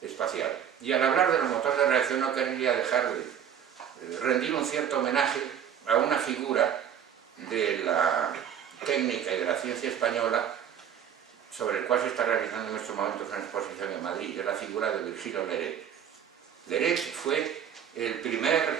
espacial. Y al hablar de los motores de reacción no quería dejar de rendir un cierto homenaje a una figura de la técnica y de la ciencia española sobre el cual se está realizando en estos momentos una exposición en Madrid, es la figura de Virgilio Leret. Leret fue el primer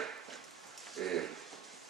eh,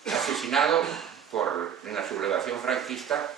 asesinado por, en la sublevación franquista,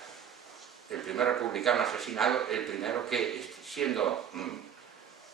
el primer republicano asesinado, el primero que, siendo mm,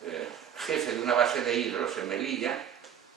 eh, jefe de una base de hidros en Melilla,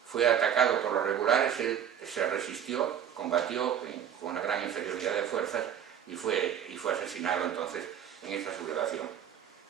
fue atacado por los regulares, se resistió, combatió con una gran inferioridad de fuerzas y fue, y fue asesinado entonces en esta sublevación.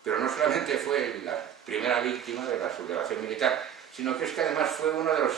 Pero no solamente fue la primera víctima de la sublevación militar, sino que es que además fue uno de los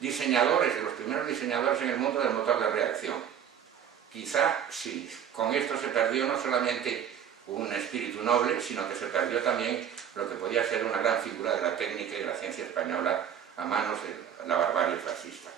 diseñadores, de los primeros diseñadores en el mundo del motor de reacción. Quizá si con esto se perdió no solamente un espíritu noble, sino que se perdió también lo que podía ser una gran figura de la técnica y de la ciencia española a manos de la barbarie fascista.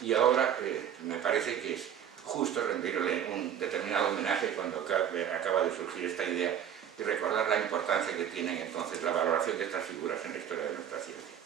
Y ahora eh, me parece que es justo rendirle un determinado homenaje cuando acaba de surgir esta idea y recordar la importancia que tienen entonces la valoración de estas figuras en la historia de nuestra ciencia.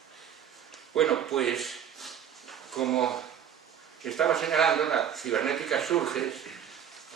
Bueno, pues como estaba señalando, la cibernética surge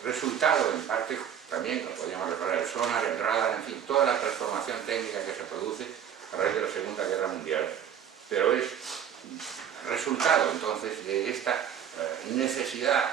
resultado en parte también, lo podríamos recordar, el sonar, el radar, en fin, toda la transformación técnica que se produce a raíz de la Segunda Guerra Mundial. Pero es resultado entonces de esta eh, necesidad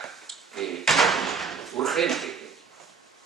urgente que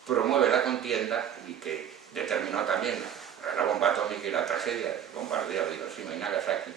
promueve la contienda y que determinó también la bomba atómica y la tragedia, el bombardeo de Hiroshima y Nagasaki,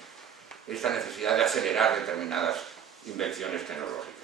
esta necesidad de acelerar determinadas invenciones tecnológicas.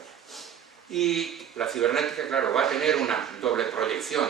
Y la cibernética, claro, va a tener una doble proyección,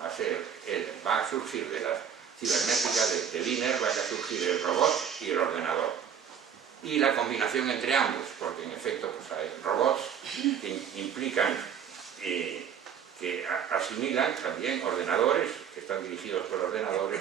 va a, ser, va a surgir de la cibernética de, de Wiener, va a surgir el robot y el ordenador. Y la combinación entre ambos, porque en efecto pues, hay robots que implican, eh, que asimilan también ordenadores, que están dirigidos por ordenadores,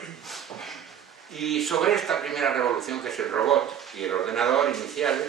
y sobre esta primera revolución, que es el robot y el ordenador inicial,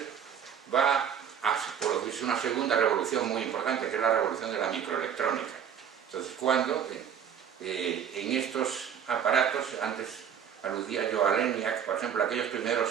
va a producirse una segunda revolución muy importante, que es la revolución de la microelectrónica. Entonces, cuando eh, eh, en estos aparatos, antes aludía yo a Leniak, por ejemplo, aquellos primeros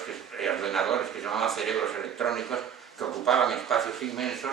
ordenadores que se llamaban cerebros electrónicos, que ocupaban espacios inmensos,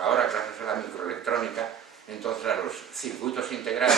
ahora gracias a la microelectrónica, entonces a los circuitos integrados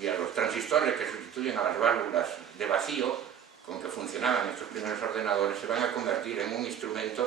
y a los transistores que sustituyen a las válvulas de vacío con que funcionaban estos primeros ordenadores se van a convertir en un instrumento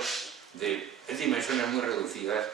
de dimensiones muy reducidas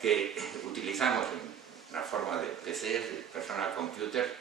que utilizamos en la forma de PCs, de personal computer,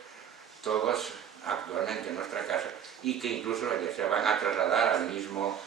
todos actualmente en nuestra casa y que incluso se van a trasladar al mismo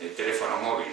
eh, teléfono móvil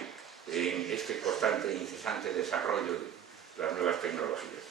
en este constante e incesante desarrollo de las nuevas tecnologías.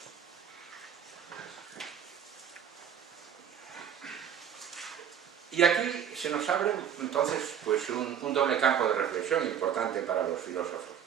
Y aquí se nos abre entonces pues, un doble campo de reflexión importante para los filósofos.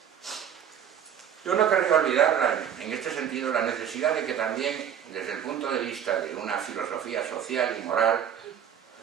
Yo no querría olvidar en este sentido la necesidad de que también, desde el punto de vista de una filosofía social y moral,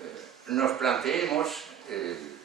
eh, nos planteemos el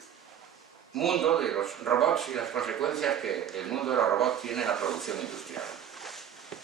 mundo de los robots y las consecuencias que el mundo de los robots tiene en la producción industrial.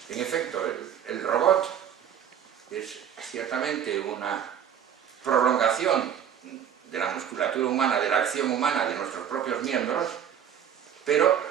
En efecto, el, el robot es ciertamente una prolongación de la musculatura humana, de la acción humana, de nuestros propios miembros, pero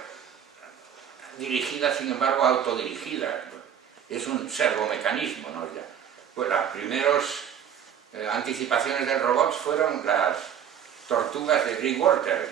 dirigida, sin embargo, autodirigida. Es un servomecanismo, ¿no? Ya. Pues las primeras eh, anticipaciones del robot fueron las tortugas de Greenwater,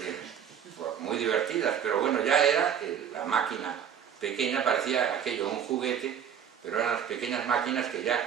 eh, muy divertidas, pero bueno, ya era eh, la máquina pequeña, parecía aquello un juguete, pero eran las pequeñas máquinas que ya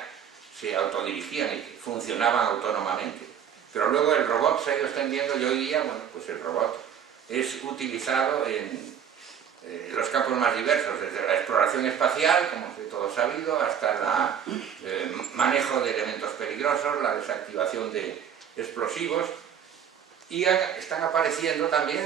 se autodirigían y funcionaban autónomamente. Pero luego el robot se ha ido extendiendo y hoy día, bueno, pues el robot es utilizado en eh, los campos más diversos, desde la exploración espacial, como es de todo sabido, hasta el eh, manejo de elementos peligrosos, la desactivación de explosivos, y están apareciendo también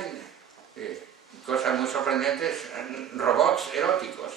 eh, cosas muy sorprendentes, robots eróticos,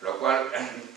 lo cual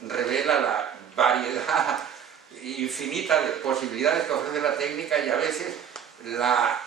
revela la variedad infinita de posibilidades que ofrece la técnica y a veces la,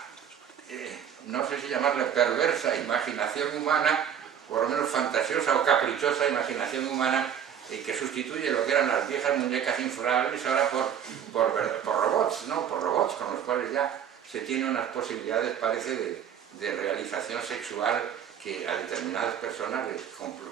no sé si llamarle perversa imaginación humana por lo menos fantasiosa o caprichosa imaginación humana eh, que sustituye lo que eran las viejas muñecas inflables ahora por, por, robots, ¿no? Por robots con los cuales ya se tiene unas posibilidades, parece, de, de realización sexual que a determinadas personas les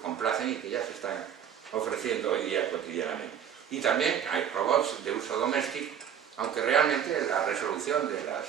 complacen y que ya se están ofreciendo hoy día cotidianamente. Y también hay robots de uso doméstico, aunque realmente la resolución de las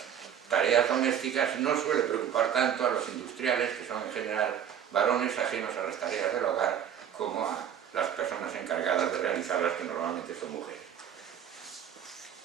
tareas domésticas no suele preocupar tanto a los industriales, que son en general varones ajenos a las tareas del hogar como a las personas encargadas de realizarlas, que normalmente son mujeres.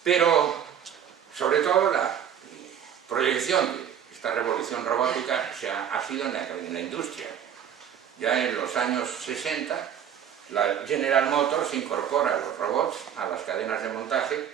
Pero, sobre todo, la proyección de esta revolución robótica se ha, sido en la, industria. Ya en los años 60, la General Motors incorpora los robots a las cadenas de montaje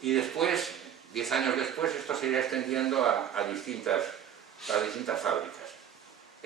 y después, 10 años después, esto se irá extendiendo a, distintas, a distintas fábricas.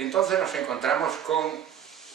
Entonces nos encontramos con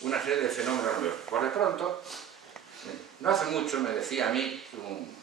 una serie de fenómenos nuevos. Por de pronto, no hace mucho me decía a mí un,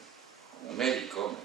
médico,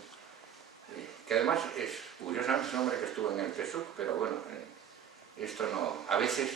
eh, que además es curiosamente un hombre que estuvo en el PSUC, pero bueno, eh, esto no, a veces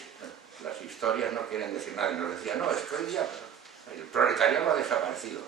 las historias no quieren decir nada, y nos decía, no, es que hoy día el proletariado ha desaparecido.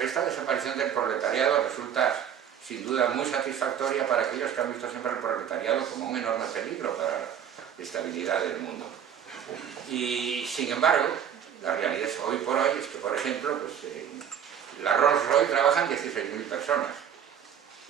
Esta desaparición del proletariado resulta sin duda muy satisfactoria para aquellos que han visto siempre el proletariado como un enorme peligro para estabilidad del mundo. Y sin embargo, la realidad hoy por hoy es que, por ejemplo, pues, la Rolls Royce trabajan 16.000 personas.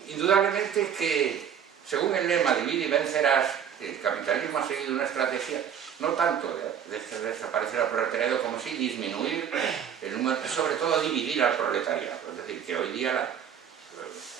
Indudablemente que, según el lema Divide y vencerás, el capitalismo ha seguido una estrategia no tanto de, desaparecer al proletariado como sí disminuir el número, sobre todo dividir al proletariado. Es decir, que hoy día la,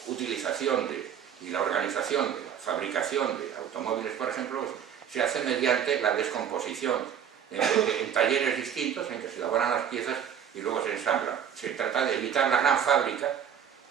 utilización de, y la organización de la fabricación de automóviles, por ejemplo, pues, se hace mediante la descomposición en, talleres distintos en que se elaboran las piezas y luego se ensamblan. Se trata de evitar la gran fábrica,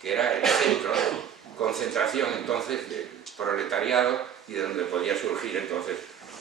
que era el centro de concentración entonces del proletariado y de donde podía surgir entonces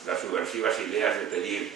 las subversivas ideas de pedir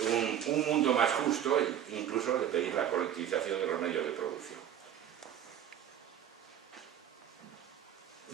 un, un mundo más justo e incluso de pedir la colectivización de los medios de producción.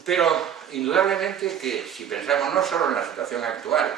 Pero indudablemente que si pensamos no solo en la situación actual,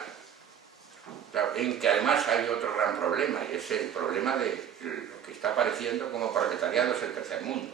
en que además hay otro gran problema, y es el problema de lo que está apareciendo como proletariado es el tercer mundo.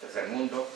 El tercer mundo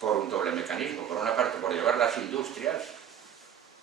por un doble mecanismo. Por una parte, por llevar las industrias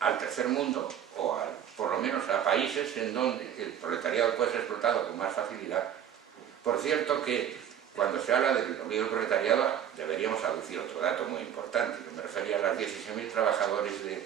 al tercer mundo, o por lo menos a países en donde el proletariado puede ser explotado con más facilidad. Por cierto que cuando se habla del dominio proletariado, deberíamos aducir otro dato muy importante, que me refería a las 16.000 trabajadores de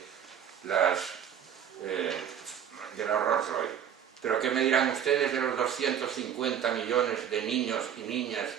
las eh, de la Rolls Royce. Pero ¿qué me dirán ustedes de los 250 millones de niños y niñas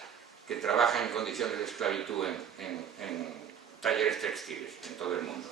que trabajan en condiciones de esclavitud en, talleres textiles en todo el mundo?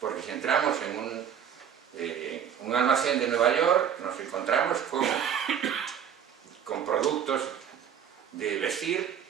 Porque si entramos en un, eh, un almacén de Nueva York, nos encontramos con, de vestir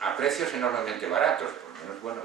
a precios enormemente baratos, por menos, bueno,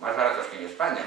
más baratos que en España,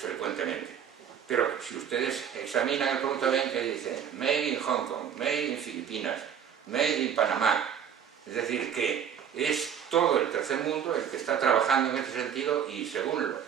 frecuentemente. Pero si ustedes examinan el producto ven que dicen Made in Hong Kong, Made in Filipinas, Made in Panamá. Es decir, que es todo el tercer mundo el que está trabajando en ese sentido y según los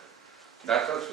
datos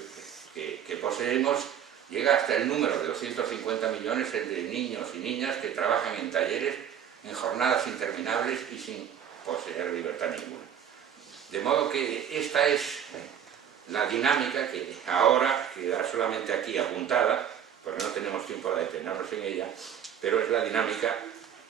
que, que poseemos, llega hasta el número de 250 millones el de niños y niñas que trabajan en talleres en jornadas interminables y sin poseer libertad ninguna. De modo que esta es la dinámica que ahora queda solamente aquí apuntada, porque no tenemos tiempo de detenernos en ella, pero es la dinámica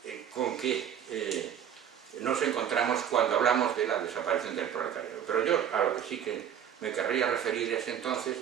eh, con que eh, nos encontramos cuando hablamos de la desaparición del proletariado. Pero yo a lo que sí que me querría referir es entonces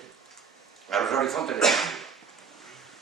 a los horizontes del futuro.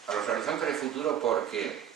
A los horizontes del futuro porque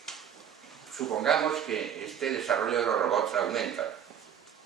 supongamos que este desarrollo de los robots aumenta,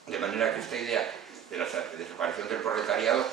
de manera que esta idea de la desaparición del proletariado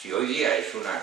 si hoy día es una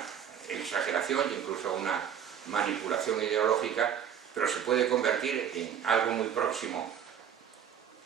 exageración e incluso una manipulación ideológica, pero se puede convertir en algo muy próximo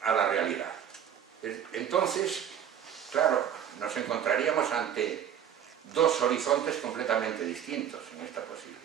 a la realidad. Entonces, claro, nos encontraríamos ante dos horizontes completamente distintos en esta posibilidad.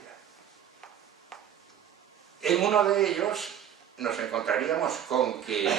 En uno de ellos nos encontraríamos con que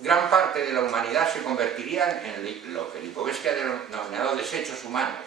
gran parte de la humanidad se convertiría en lo que Lipovetsky ha denominado desechos humanos,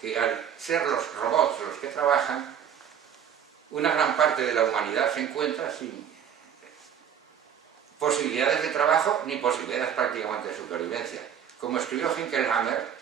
que al ser los robots los que trabajan, una gran parte de la humanidad se encuentra sin posibilidades de trabajo ni posibilidades prácticamente de supervivencia. Como escribió Finkelhammer,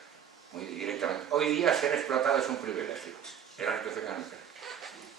muy directamente, hoy día ser explotado es un privilegio. Era la situación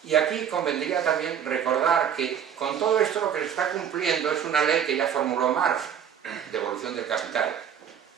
y aquí convendría también recordar que con todo esto lo que se está cumpliendo es una ley que ya formuló Marx, de evolución del capital.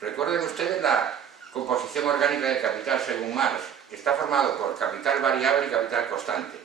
Recuerden ustedes la composición orgánica del capital según Marx. Está formado por capital variable y capital constante.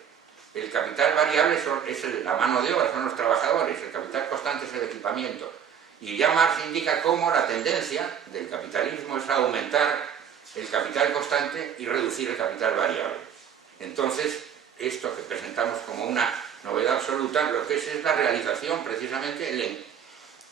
El capital variable es la mano de obra, son los trabajadores, el capital constante es el equipamiento. Y ya Marx indica cómo la tendencia del capitalismo es aumentar el capital constante y reducir el capital variable. Entonces, esto que presentamos como una novedad absoluta, lo que es es la realización precisamente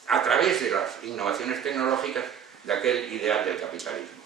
a través de las innovaciones tecnológicas de aquel ideal del capitalismo.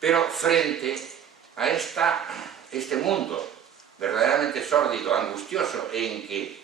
Pero frente a esta, este mundo verdaderamente sórdido, angustioso, en que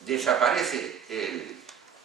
desaparece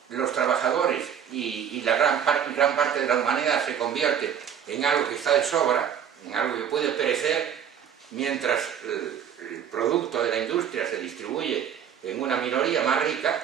los trabajadores y, la gran, gran parte de la humanidad se convierte en algo que está de sobra, en algo que puede perecer, mientras el producto de la industria se distribuye en una minoría más rica,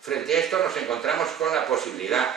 frente a esto nos encontramos con la posibilidad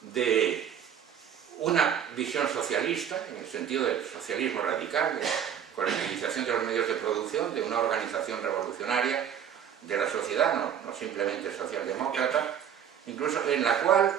de una visión socialista, en el sentido del socialismo radical, con la utilización de los medios de producción, de una organización revolucionaria de la sociedad, no, no simplemente socialdemócrata, incluso en la cual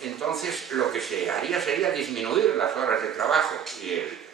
entonces lo que se haría sería disminuir las horas de trabajo y el,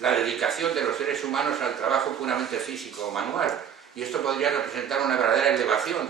la dedicación de los seres humanos al trabajo puramente físico o manual. Y esto podría representar una verdadera elevación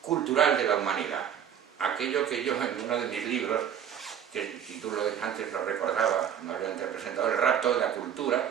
cultural de la humanidad. Aquello que yo en uno de mis libros, que el título antes lo recordaba, no había presentado, El rapto de la cultura,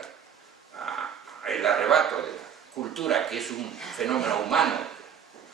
el arrebato de la cultura, que es un fenómeno humano,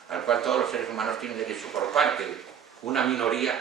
al cual todos los seres humanos tienen derecho por parte de una minoría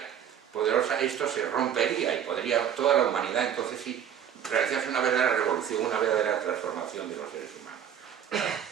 poderosa, esto se rompería y podría toda la humanidad entonces sí realizarse una verdadera revolución, una verdadera transformación de los seres humanos.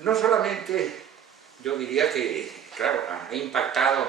No solamente, yo diría que, claro, ha impactado,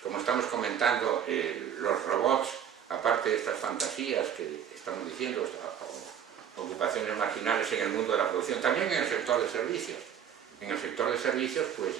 como estamos comentando, eh, los robots, aparte de estas fantasías que estamos diciendo, ocupaciones marginales en el mundo de la producción, también en el sector de servicios. En el sector de servicios, pues,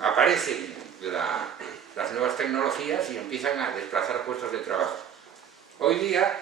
aparecen las nuevas tecnologías y empiezan a desplazar puestos de trabajo. Hoy día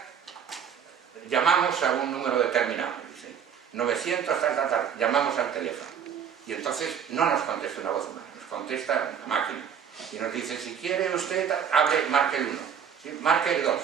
llamamos a un número determinado, 900 tal, tal, tal, llamamos al teléfono. Y entonces no nos contesta una voz humana, nos contesta una máquina. Y nos dice, si quiere usted, hable, marque el 1, marque el 2,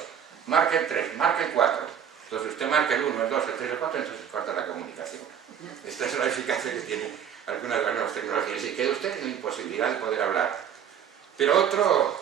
marque el 3, marque el 4. Entonces usted marque el 1, el 2, el 3, el 4, entonces corta la comunicación. Esta es la eficacia que tiene algunas de las nuevas tecnologías. Y queda usted en imposibilidad de poder hablar. Pero otro,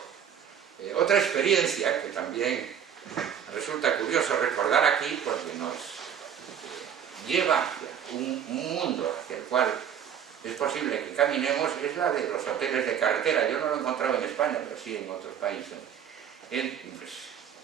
eh, otra experiencia que también resulta curioso recordar aquí porque nos lleva un mundo hacia el cual es posible que caminemos, es la de los hoteles de carretera. Yo no lo he encontrado en España, pero sí en otros países. Pues,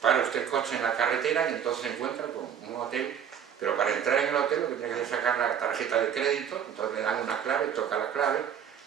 para usted el coche en la carretera y entonces se encuentra con un hotel, pero para entrar en el hotel lo que tiene que hacer es sacar la tarjeta de crédito, entonces le dan una clave, toca la clave,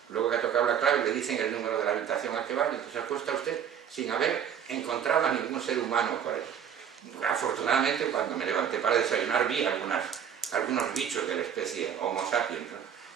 luego que ha tocado la clave le dicen el número de la habitación a que va y entonces acuesta usted sin haber encontrado a ningún ser humano por ahí. Afortunadamente cuando me levanté para desayunar vi algunos bichos de la especie Homo sapiens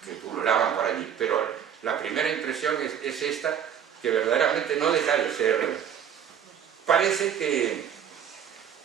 que pululaban por allí, pero la primera impresión es, es esta, que verdaderamente no deja de ser... Parece que...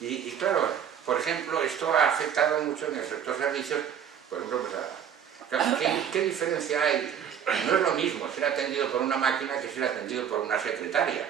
Y, claro, por ejemplo, esto ha afectado mucho en el sector servicios, por ejemplo, pues ¿qué, ¿qué, diferencia hay? No es lo mismo ser atendido por una máquina que ser atendido por una secretaria,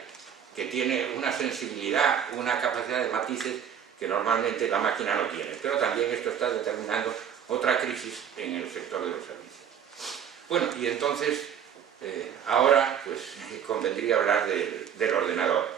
que tiene una sensibilidad, una capacidad de matices que normalmente la máquina no tiene. Pero también esto está determinando otra crisis en el sector de los servicios. Bueno, y entonces, eh, ahora, pues, convendría hablar de, del ordenador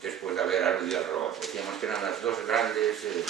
después de haber aludido al robot. Decíamos que eran las dos grandes eh,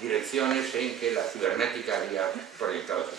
direcciones en que la cibernética había proyectado sus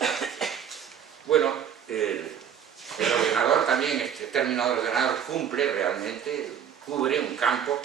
Bueno, el, el, ordenador también, este término de ordenador cumple realmente, cubre un campo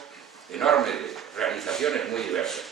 enorme de realizaciones muy diversas.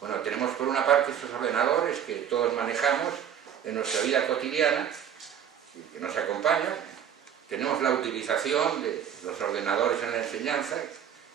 Bueno, tenemos por una parte estos ordenadores que todos manejamos en nuestra vida cotidiana, que nos acompañan, tenemos la utilización de los ordenadores en la enseñanza,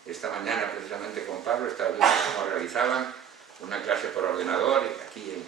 esta mañana, precisamente con Pablo, estaba viendo cómo realizaban una clase por ordenador aquí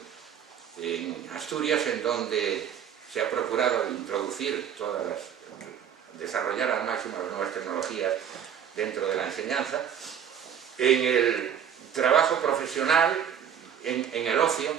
en, en Asturias, en donde se ha procurado introducir todas las, desarrollar al máximo las nuevas tecnologías dentro de la enseñanza. En el trabajo profesional, en, el ocio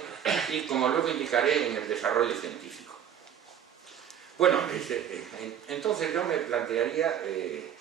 y, como luego indicaré, en el desarrollo científico. Bueno, entonces yo me plantearía eh,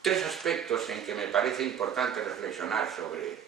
tres aspectos en que me parece importante reflexionar sobre eh,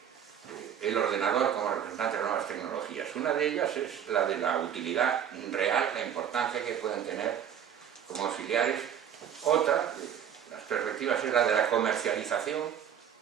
el ordenador como representante de las nuevas tecnologías. Una de ellas es la de la utilidad real, la importancia que pueden tener como auxiliares. Otra, las perspectivas es la de la comercialización,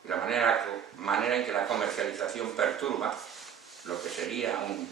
la manera, manera en que la comercialización perturba lo que sería un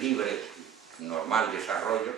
libre, normal desarrollo,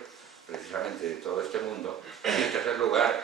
precisamente de todo este mundo. Y en tercer lugar,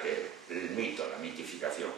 el mito, la mitificación.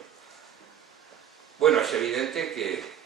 Bueno, es evidente que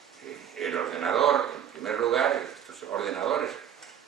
el ordenador, en primer lugar, estos ordenadores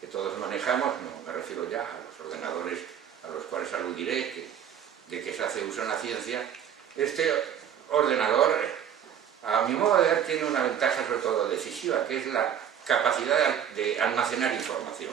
que todos manejamos, no me refiero ya a los ordenadores a los cuales aludiré, que, de que se hace uso en la ciencia, este ordenador, a mi modo de ver, tiene una ventaja sobre todo decisiva, que es la capacidad de almacenar información.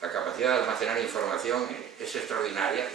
La capacidad de almacenar información es extraordinaria.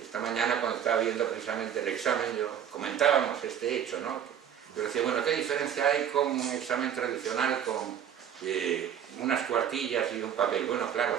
Esta mañana, cuando estaba viendo precisamente el examen, yo comentábamos este hecho, ¿no? Yo decía, bueno, ¿qué diferencia hay con un examen tradicional con eh, unas cuartillas y un papel? Bueno, claro,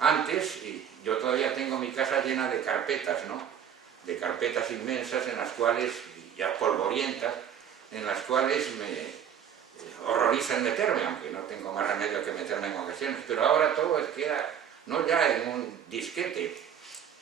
antes, yo todavía tengo mi casa llena de carpetas, ¿no? De carpetas inmensas en las cuales, ya polvorientas, en las cuales me eh, horroriza el meterme, aunque no tengo más remedio que meterme en ocasiones, pero ahora todo es queda, no ya en un disquete,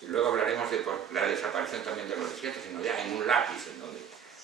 y luego hablaremos de la desaparición también de los disquetes, sino ya en un lápiz, en donde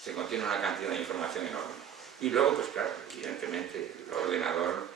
se contiene una cantidad de información enorme. Y luego, pues claro, evidentemente el ordenador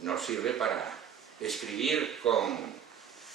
nos sirve para escribir con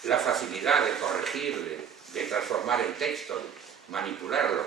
la facilidad de corregir, de, transformar el texto, de manipularlo.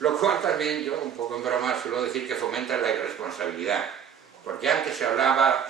Lo cual también yo, un poco en broma, suelo decir que fomenta la irresponsabilidad. Porque antes se hablaba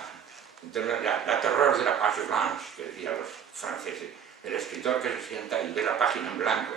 de la, terror de la page blanche, que decían los franceses. El escritor que se sienta y ve la página en blanco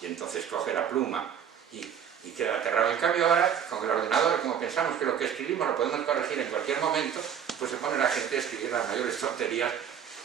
y entonces coge la pluma y y queda aterrado. En cambio ahora, con el ordenador, como pensamos que lo que escribimos lo podemos corregir en cualquier momento, pues se pone la gente a escribir las mayores tonterías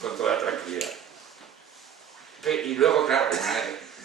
con toda tranquilidad. Y luego, claro, una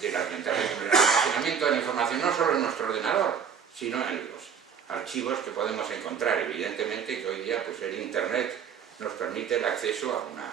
de las ventajas del almacenamiento de la información no solo en nuestro ordenador, sino en los archivos que podemos encontrar. Evidentemente que hoy día pues, el Internet nos permite el acceso a una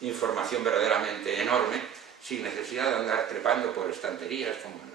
información verdaderamente enorme sin necesidad de andar trepando por estanterías como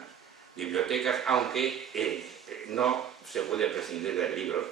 bibliotecas, aunque eh, no se puede prescindir del libro,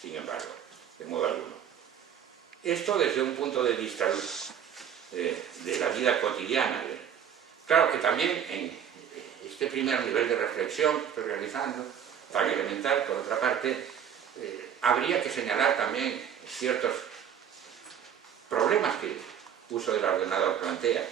sin embargo, de modo alguno. Esto desde un punto de vista eh, de la vida cotidiana. Claro que también en este primer nivel de reflexión que estoy realizando, tan elemental, por otra parte, eh, habría que señalar también ciertos problemas que el uso del ordenador plantea.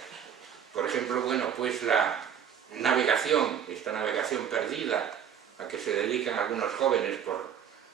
Por ejemplo, bueno, pues la navegación, esta navegación perdida a que se dedican algunos jóvenes por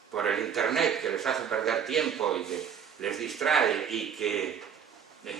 por el Internet que les hace perder tiempo y que les distrae y que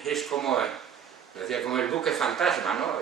es como, decía, como el buque fantasma, ¿no?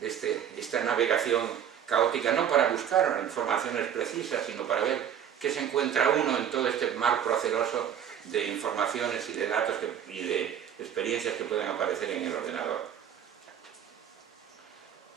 este, esta navegación caótica, no para buscar informaciones precisas, sino para ver qué se encuentra uno en todo este mar proceloso de informaciones y de datos y de experiencias que pueden aparecer en el ordenador.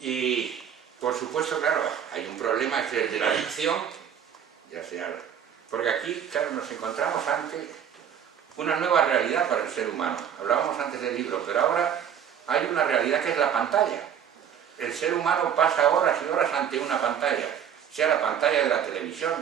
Y, por supuesto, claro, hay un problema es el de la adicción, ya sea, porque aquí, claro, nos encontramos ante una nueva realidad para el ser humano. Hablábamos antes del libro, pero ahora hay una realidad que es la pantalla. El ser humano pasa horas y horas ante una pantalla, sea la pantalla de la televisión,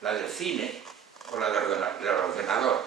la del cine o la del ordenador.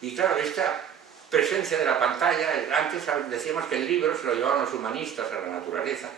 Y claro, esta presencia de la pantalla, antes decíamos que el libro se lo llevaban los humanistas a la naturaleza,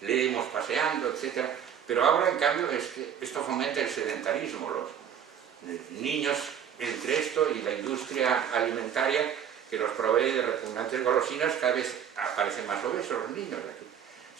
leemos paseando, etc. Pero ahora, en cambio, es que esto fomenta el sedentarismo. Los niños, entre esto y la industria alimentaria que los provee de repugnantes golosinas, cada vez aparecen más obesos los niños. Aquí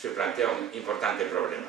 se plantea un importante problema.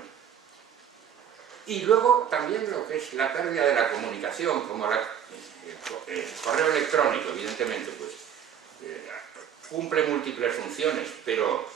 Y luego también lo que es la pérdida de la comunicación, como la, el, correo electrónico, evidentemente, pues eh, cumple múltiples funciones, pero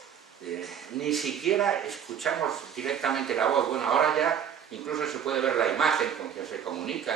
eh, ni siquiera escuchamos directamente la voz. Bueno, ahora ya incluso se puede ver la imagen con que se comunica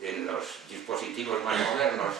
en, los dispositivos más modernos.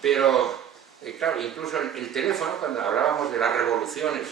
Pero, eh, claro, incluso el, teléfono, cuando hablábamos de las revoluciones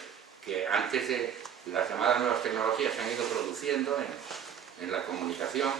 que antes de las llamadas nuevas tecnologías se han ido produciendo en, en la comunicación,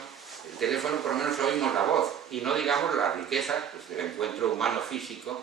el teléfono por lo menos oímos la voz y no digamos la riqueza pues, del encuentro humano físico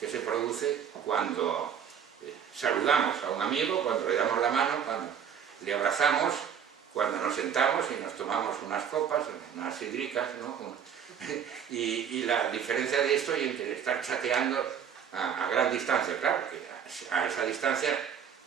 que se produce cuando saludamos a un amigo, cuando le damos la mano, cuando le abrazamos, cuando nos sentamos y nos tomamos unas copas, unas hidricas, ¿no? y, la diferencia de esto y entre estar chateando a, gran distancia, claro, que a, a esa distancia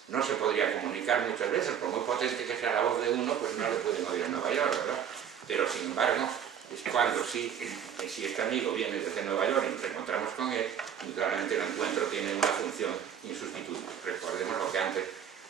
no se podría comunicar muchas veces, por muy potente que sea la voz de uno, pues no le pueden oír en Nueva York, ¿verdad? Pero sin embargo, es cuando eh, si este amigo viene desde Nueva York y nos encontramos con él, claramente el encuentro tiene una función insustituible. Recordemos lo que antes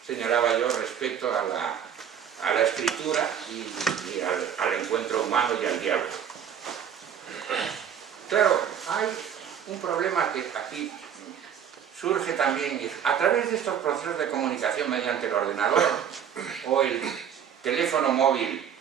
señalaba yo respecto a la, a la escritura y, al, encuentro humano y al diálogo. Claro, hay un problema que aquí surge también, a través de estos procesos de comunicación mediante el ordenador o el teléfono móvil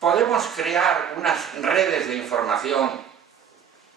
podemos crear unas redes de información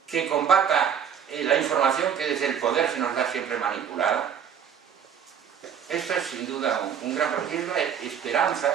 que combata eh, la información que desde el poder se nos da siempre manipulada. Esto es sin duda un, gran problema, es esperanza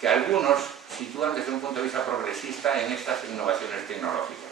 que algunos sitúan desde un punto de vista progresista en estas innovaciones tecnológicas.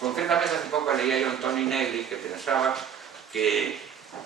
Concretamente hace poco leía yo a Tony Negri que pensaba que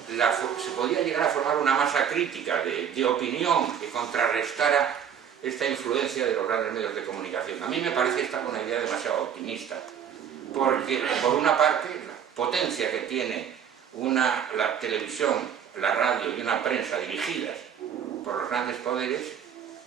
se podía llegar a formar una masa crítica de opinión que contrarrestara esta influencia de los grandes medios de comunicación. A mí me parece esta una idea demasiado optimista, porque por una parte la potencia que tiene una, la televisión, la radio y una prensa dirigidas por los grandes poderes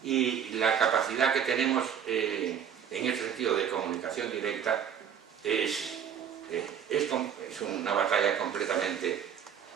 y la capacidad que tenemos eh, en este sentido de comunicación directa es, eh, es, es una batalla completamente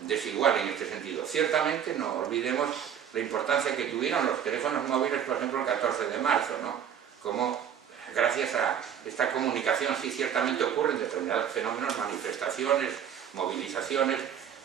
desigual en este sentido. Ciertamente no olvidemos la importancia que tuvieron los teléfonos móviles, por ejemplo, el 14 de marzo, ¿no? Como gracias a esta comunicación sí ciertamente ocurren determinados fenómenos, manifestaciones, movilizaciones,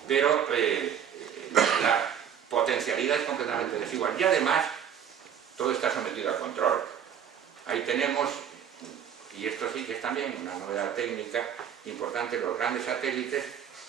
pero eh, la potencialidad es completamente desigual. Y además, todo está sometido a control. Ahí tenemos, y esto sí que es también una novedad técnica importante, los grandes satélites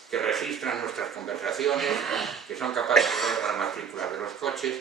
que registran nuestras conversaciones, que son capaces de ver las matrículas de los coches,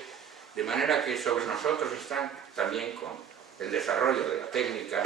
de manera que sobre nosotros están también con el desarrollo de la técnica,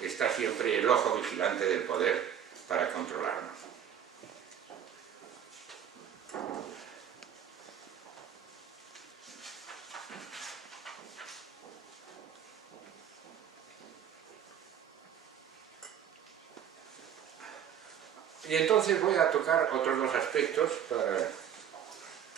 está siempre el ojo vigilante del poder para controlarnos. Y entonces voy a tocar otros dos aspectos para...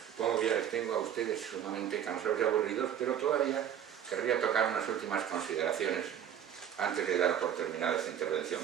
Supongo que ya les tengo a ustedes sumamente cansados y aburridos, pero todavía querría tocar unas últimas consideraciones antes de dar por terminada esta intervención.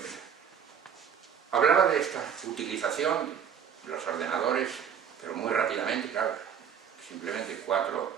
Hablaba de esta utilización de los ordenadores, pero muy rápidamente, claro, simplemente cuatro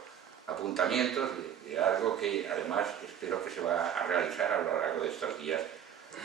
apuntamientos de, algo que además espero que se va a realizar a lo largo de estos días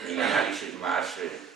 en análisis más eh,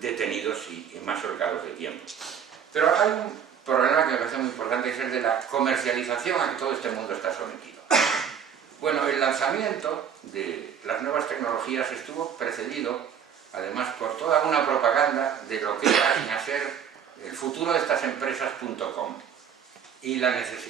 detenidos y, más holgados de tiempo. Pero hay un problema que me parece muy importante, que es el de la comercialización a que todo este mundo está sometido. Bueno, el lanzamiento de las nuevas tecnologías estuvo precedido, además, por toda una propaganda de lo que iba a ser el futuro de estas empresas.com. Y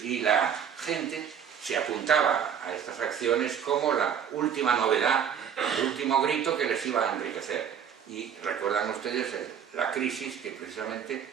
y la gente se apuntaba a estas acciones como la última novedad, el último grito que les iba a enriquecer. Y recuerdan ustedes la crisis que precisamente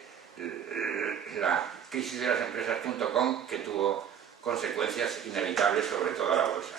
la crisis de las empresas.com que tuvo consecuencias inevitables sobre toda la bolsa.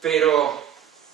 Pero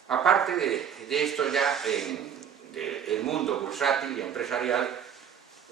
aparte de, esto ya en el mundo bursátil y empresarial,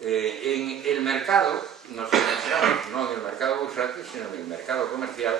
eh, en el mercado nos encontramos, no en el mercado bursátil, sino en el mercado comercial,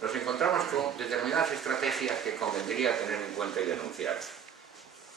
nos encontramos con determinadas estrategias que convendría tener en cuenta y denunciar.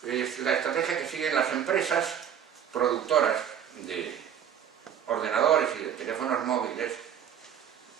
La estrategia que siguen las empresas productoras de ordenadores y de teléfonos móviles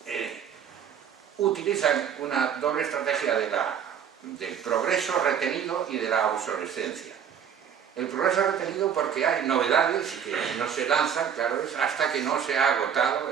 eh, utilizan una doble estrategia de la, del progreso retenido y de la obsolescencia. El progreso retenido porque hay novedades que no se lanzan, claro, es hasta que no se ha agotado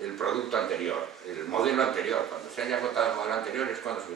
el, producto anterior, el modelo anterior. Cuando se haya agotado el modelo anterior es cuando se...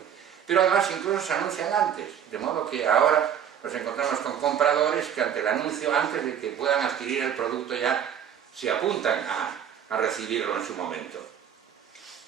Pero además incluso se anuncian antes, de modo que ahora nos encontramos con compradores que ante el anuncio, antes de que puedan adquirir el producto ya, se apuntan a, recibirlo en su momento.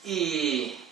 Y,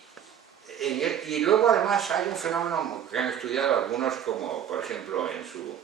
y luego además hay un fenómeno que han estudiado algunos como, por ejemplo, en su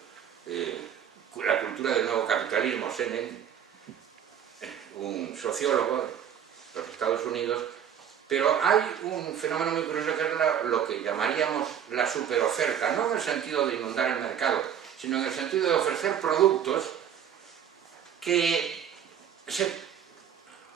eh, la cultura del nuevo capitalismo, Senen, un sociólogo de los Estados Unidos, pero hay un fenómeno muy curioso que es lo que llamaríamos la superoferta, no en el sentido de inundar el mercado, sino en el sentido de ofrecer productos que se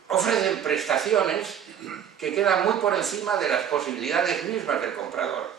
ofrecen prestaciones que quedan muy por encima de las posibilidades mismas del comprador.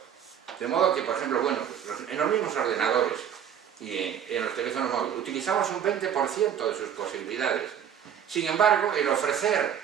De modo que, por ejemplo, bueno, en los mismos ordenadores, y en, los teléfonos móviles. Utilizamos un 20% de sus posibilidades. Sin embargo, el ofrecer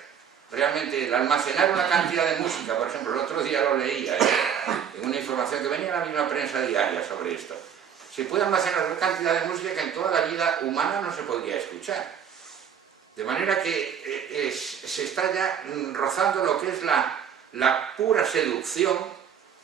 realmente, el almacenar una cantidad de música, por ejemplo, el otro día lo leía ¿eh? en una información que venía en la misma prensa diaria sobre esto, se puede almacenar una cantidad de música que en toda la vida humana no se podría escuchar. De manera que eh, se está ya rozando lo que es la, la pura seducción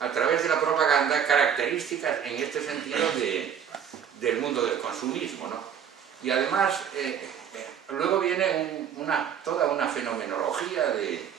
a través de la propaganda, características en este sentido de, del mundo del consumismo. ¿no? Y además, eh, eh, luego viene una, toda una fenomenología de,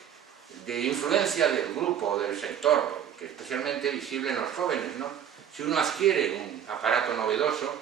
influencia del grupo, del sector, que es especialmente visible en los jóvenes. ¿no? Si uno adquiere un aparato novedoso,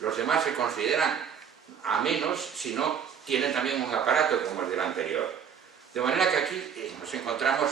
los demás se consideran a menos si no tienen también un aparato como el del anterior. De manera que aquí eh, nos encontramos,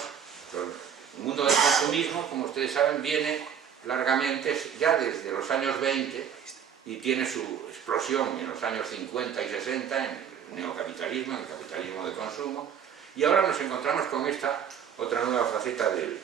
el mundo del consumismo, como ustedes saben, viene largamente ya desde los años 20 y tiene su explosión en los años 50 y 60 en el neocapitalismo, en el capitalismo de consumo, y ahora nos encontramos con esta otra nueva faceta del,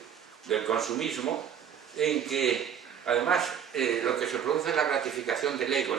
del consumismo, en que además eh, lo que se produce es la gratificación del ego.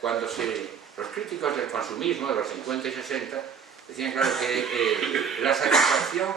Cuando se, los críticos del consumismo de los 50 y 60 decían claro que eh, la satisfacción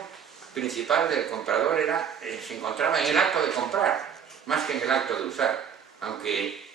principal del comprador era, eh, se encontraba en el acto de comprar, más que en el acto de usar, aunque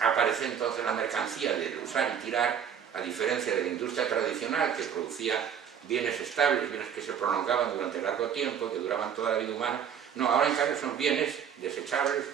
aparece entonces la mercancía de usar y tirar, a diferencia de la industria tradicional que producía bienes estables, bienes que se prolongaban durante largo tiempo, que duraban toda la vida humana. No, ahora en cambio son bienes desechables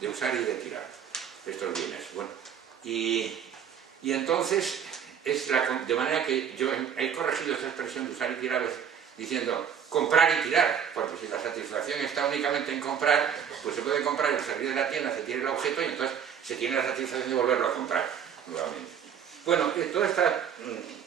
de usar y de tirar, estos bienes. Bueno, y, y entonces, es de manera que yo he corregido esta expresión de usar y tirar diciendo comprar y tirar, porque si la satisfacción está únicamente en comprar, pues se puede comprar y salir de la tienda, se tiene el objeto y entonces se tiene la satisfacción de volverlo a comprar nuevamente. Bueno, toda esta mm,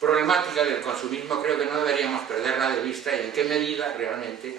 problemática del consumismo creo que no deberíamos perderla de vista y en qué medida realmente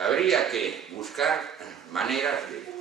habría que buscar maneras de,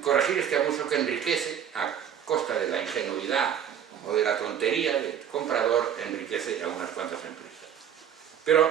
corregir este abuso que enriquece a costa de la ingenuidad o de la tontería del comprador, enriquece a unas cuantas empresas. Pero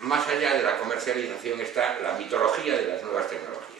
más allá de la comercialización está la mitología de las nuevas tecnologías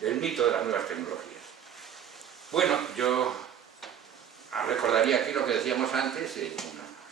del mito de las nuevas tecnologías. Bueno, yo recordaría aquí lo que decíamos antes, eh,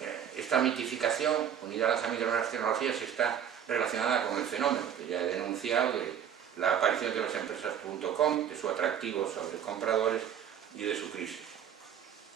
eh, esta mitificación unida al lanzamiento de las nuevas tecnologías está relacionada con el fenómeno que ya he denunciado de la aparición de las empresas.com, de su atractivo sobre compradores y de su crisis.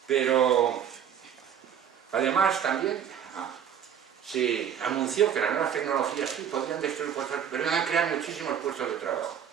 Pero además también ah, se anunció que las nuevas tecnologías sí podrían destruir puestos, pero iban a crear muchísimos puestos de trabajo.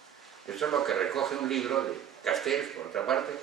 Esto es lo que recoge un libro de Castells, por otra parte,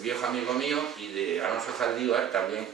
viejo amigo mío, y de Alonso Zaldívar, también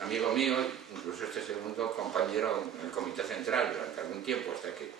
amigo mío, incluso este segundo compañero en el Comité Central durante algún tiempo, hasta que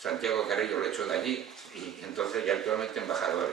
Santiago Carrillo lo echó de allí, y entonces ya actualmente embajador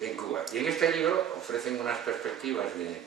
en, Cuba. Y en este libro ofrecen unas perspectivas de,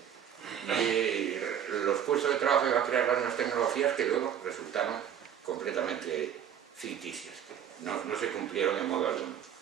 los puestos de trabajo que va a crear las nuevas tecnologías que luego resultaron completamente ficticias, que no se cumplieron en modo alguno.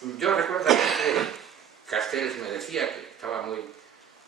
Yo recuerdo que Castells me decía que estaba muy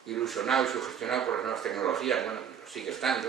ilusionado y sugestionado por las nuevas tecnologías, bueno, sigue estando,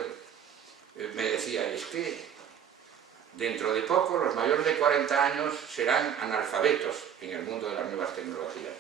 eh, me decía, es que dentro de poco los mayores de 40 años serán analfabetos en el mundo de las nuevas tecnologías.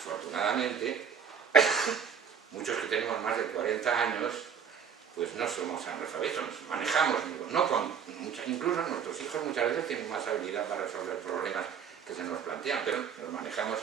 afortunadamente, muchos que tenemos más de 40 años, pues no somos analfabetos, nos manejamos, no incluso nuestros hijos muchas veces tienen más habilidad para resolver problemas que se nos plantean, pero los manejamos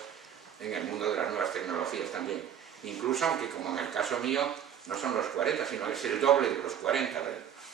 en el mundo de las nuevas tecnologías también. Incluso aunque como en el caso mío no son los 40, sino es el doble de los 40.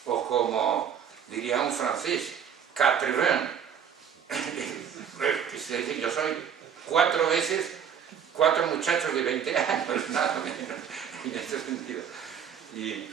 O como diría un francés, 80. es decir, yo soy cuatro veces, cuatro muchachos de 20 años, nada menos, en este sentido. Y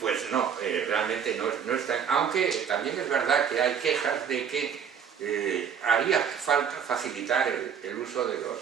pues no, eh, realmente no, no es. Aunque también es verdad que hay quejas de que eh, haría falta facilitar el, uso de los,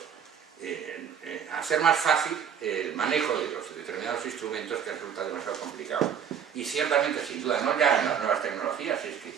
eh, eh, hacer más fácil el manejo de los determinados instrumentos que resulta demasiado complicado. Y ciertamente, sin duda, no ya en las nuevas tecnologías, es que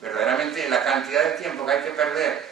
verdaderamente la cantidad de tiempo que hay que perder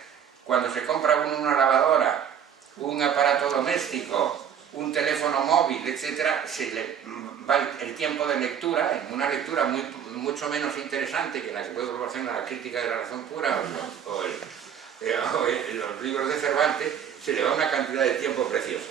cuando se compra una lavadora, un aparato doméstico, un teléfono móvil, etcétera, se le va el tiempo de lectura, en una lectura muy, mucho menos interesante que la que puede proporcionar la crítica de la razón pura o, eh, los libros de Cervantes, se le va una cantidad de tiempo precioso.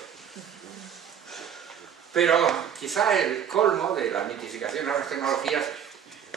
Pero quizá el colmo de la mitificación de las tecnologías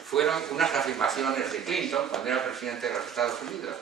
fueron unas afirmaciones de Clinton cuando era presidente de los Estados Unidos,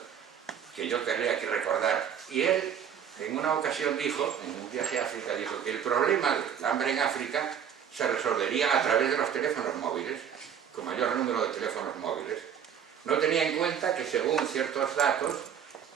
que yo querría aquí recordar. Y él, en una ocasión dijo, en un viaje a África, dijo que el problema del hambre en África se resolvería a través de los teléfonos móviles, con mayor número de teléfonos móviles. No tenía en cuenta que según ciertos datos,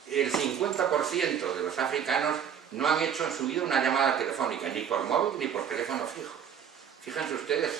el 50% de los africanos no han hecho en su vida una llamada telefónica, ni por móvil ni por teléfono fijo. Fíjense ustedes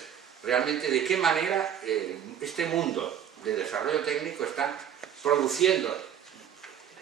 realmente de qué manera eh, este mundo de desarrollo técnico está produciendo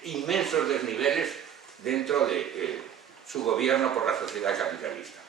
inmensos desniveles dentro de eh, su gobierno por la sociedad capitalista.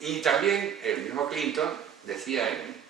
Y también el mismo Clinton decía en,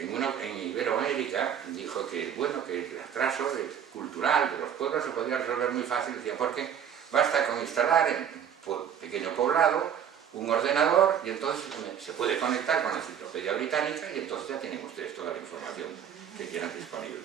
en, Iberoamérica, dijo que, bueno, que el atraso cultural de los pueblos se podía resolver muy fácil, decía, porque basta con instalar en un pequeño poblado un ordenador y entonces se puede conectar con la enciclopedia británica y entonces ya tienen ustedes toda la información que quieran disponible.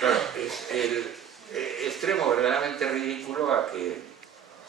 Claro, es el eh, extremo verdaderamente ridículo a que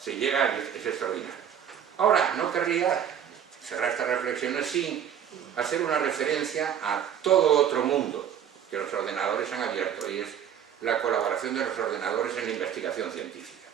se llega es extraordinario. Ahora, no querría cerrar estas reflexiones sin hacer una referencia a todo otro mundo que los ordenadores han abierto y es la colaboración de los ordenadores en la investigación científica.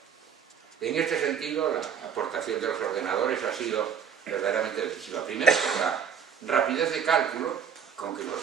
En este sentido, la aportación de los ordenadores ha sido verdaderamente decisiva. Primero, la rapidez de cálculo con que los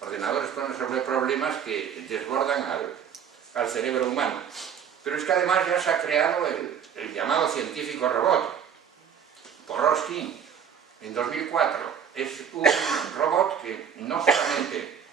ordenadores pueden resolver problemas que desbordan al, cerebro humano. Pero es que además ya se ha creado el, el llamado científico robot, Poroskin, en 2004. Es un robot que no solamente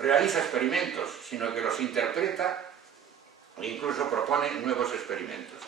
realiza experimentos, sino que los interpreta e incluso propone nuevos experimentos.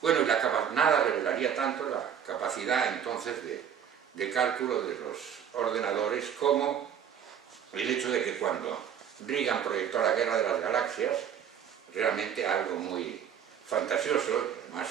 Bueno, y la nada revelaría tanto la capacidad entonces de, de cálculo de los ordenadores como el hecho de que cuando Reagan proyectó la guerra de las galaxias, realmente algo muy fantasioso, más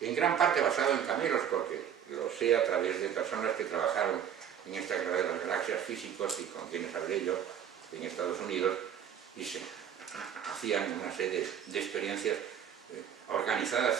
en gran parte basado en camelos, porque lo sé a través de personas que trabajaron en esta guerra de las galaxias físicos y con quienes hablé yo en Estados Unidos y se hacían una serie de, experiencias eh, organizadas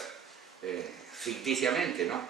eh, ficticiamente, ¿no?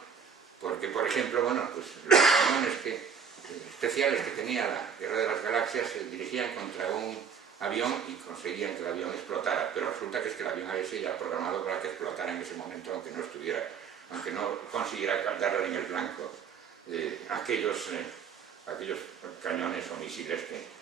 Porque, por ejemplo, bueno, pues los cañones que, especiales que tenía la Guerra de las Galaxias se dirigían contra un avión y conseguían que el avión explotara, pero resulta que es que el avión había sido ya programado para que explotara en ese momento, aunque no estuviera, aunque no consiguiera darle en el blanco eh, aquellos, eh, aquellos cañones o misiles que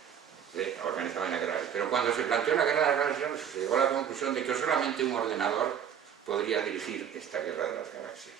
organizaban la guerra. Pero cuando se planteó la guerra de las galaxias, se llegó a la conclusión de que solamente un ordenador podría dirigir esta guerra de las galaxias,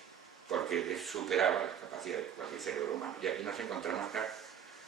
porque superaba la capacidad de cualquier cerebro humano. Y aquí nos encontramos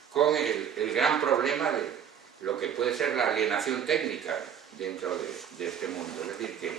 con el, el gran problema de lo que puede ser la alienación técnica dentro de, este mundo. Es decir, que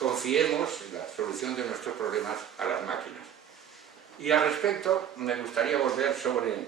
confiemos en la solución de nuestros problemas a las máquinas. Y al respecto, me gustaría volver sobre,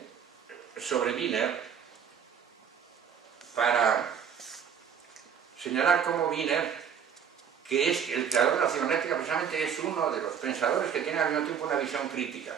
sobre Wiener para señalar cómo Wiener, que es el creador de la cibernética, precisamente es uno de los pensadores que tiene al mismo tiempo una visión crítica.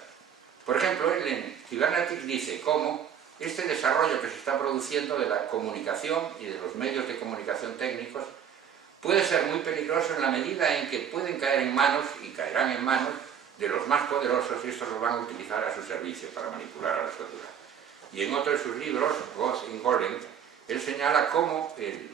Por ejemplo, él en Cybernetics dice cómo este desarrollo que se está produciendo de la comunicación y de los medios de comunicación técnicos puede ser muy peligroso en la medida en que pueden caer en manos, y caerán en manos, de los más poderosos y estos los van a utilizar a su servicio para manipular a la sociedad. Y en otro de sus libros, Ghost in Golden, él señala cómo el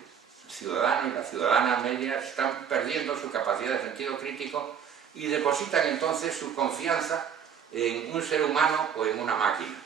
ciudadano y la ciudadana media están perdiendo su capacidad de sentido crítico y depositan entonces su confianza en un ser humano o en una máquina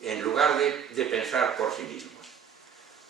en lugar de, pensar por sí mismos.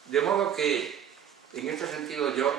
De modo que, en este sentido, yo,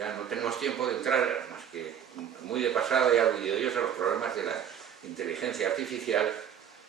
ya no tenemos tiempo de entrar, más que muy de pasada y yo a los problemas de la inteligencia artificial,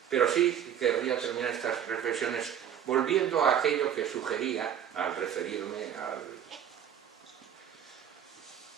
pero sí querría terminar estas reflexiones volviendo a aquello que sugería al referirme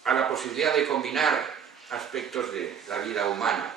a la posibilidad de combinar aspectos de la vida humana,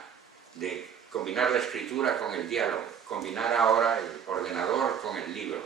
de combinar la escritura con el diálogo, combinar ahora el ordenador con el libro,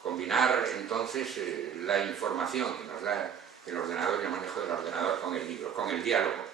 combinar entonces eh, la información que nos da el ordenador y el manejo del ordenador con el libro, con el diálogo,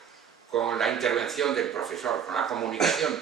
con la intervención del profesor, con la comunicación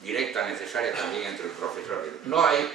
directa necesaria también entre el profesor. No hay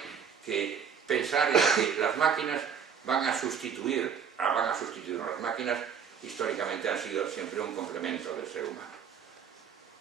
que pensar en que las máquinas van a sustituir, ah, van a sustituir las máquinas, históricamente han sido siempre un complemento del ser humano.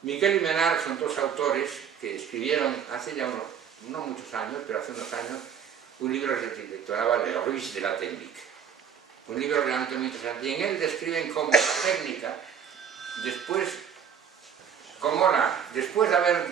Miquel y Menard son dos autores que escribieron hace ya unos no muchos años, pero hace unos años, un libro que se titulaba Le Ruiz de la Técnica. Un libro realmente muy interesante. Y en él describen cómo la técnica, después, como la, después de haber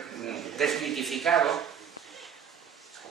desmitificado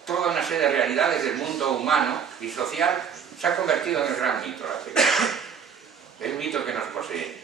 toda una serie de realidades del mundo humano y social, se ha convertido en el gran mito la técnica. El mito que nos posee.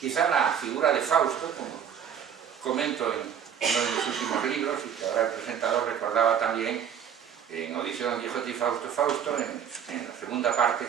Quizá la figura de Fausto, como comento en uno de mis últimos libros y que ahora el presentador recordaba también en Odiseo Quijote y Fausto Fausto, en, la segunda parte,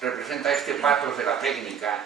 representa este patos de la técnica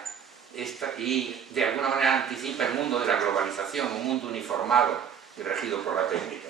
y de alguna manera anticipa el mundo de la globalización, un mundo uniformado y regido por la técnica.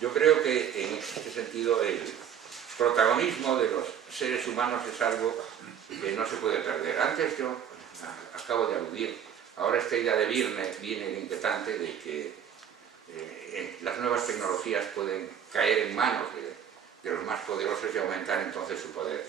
Yo creo que en este sentido el protagonismo de los seres humanos es algo que no se puede perder. Antes yo acabo de aludir, ahora esta idea de Birne viene de inquietante de que eh, las nuevas tecnologías pueden caer en manos de, los más poderosos y aumentar entonces su poder.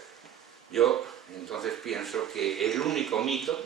Yo entonces pienso que el único mito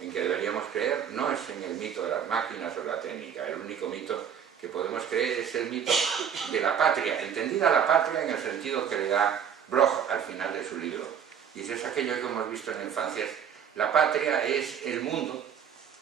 en que deberíamos creer no es en el mito de las máquinas o la técnica, el único mito que podemos creer es el mito de la patria, entendida la patria en el sentido que le da Bloch al final de su libro. Dice, es aquello que hemos visto en la infancia, la patria es el mundo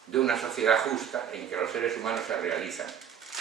de una sociedad justa en que los seres humanos se realizan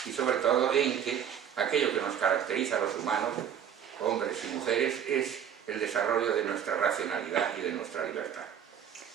y sobre todo en que aquello que nos caracteriza a los humanos, hombres y mujeres, es el desarrollo de nuestra racionalidad y de nuestra libertad.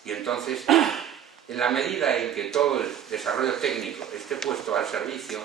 Y entonces, en la medida en que todo el desarrollo técnico esté puesto al servicio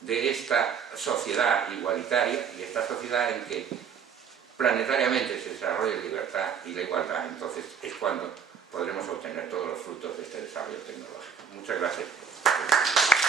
de esta sociedad igualitaria y esta sociedad en que planetariamente se desarrolla la libertad y la igualdad, entonces es cuando podremos obtener todos los frutos de este desarrollo tecnológico. Muchas gracias.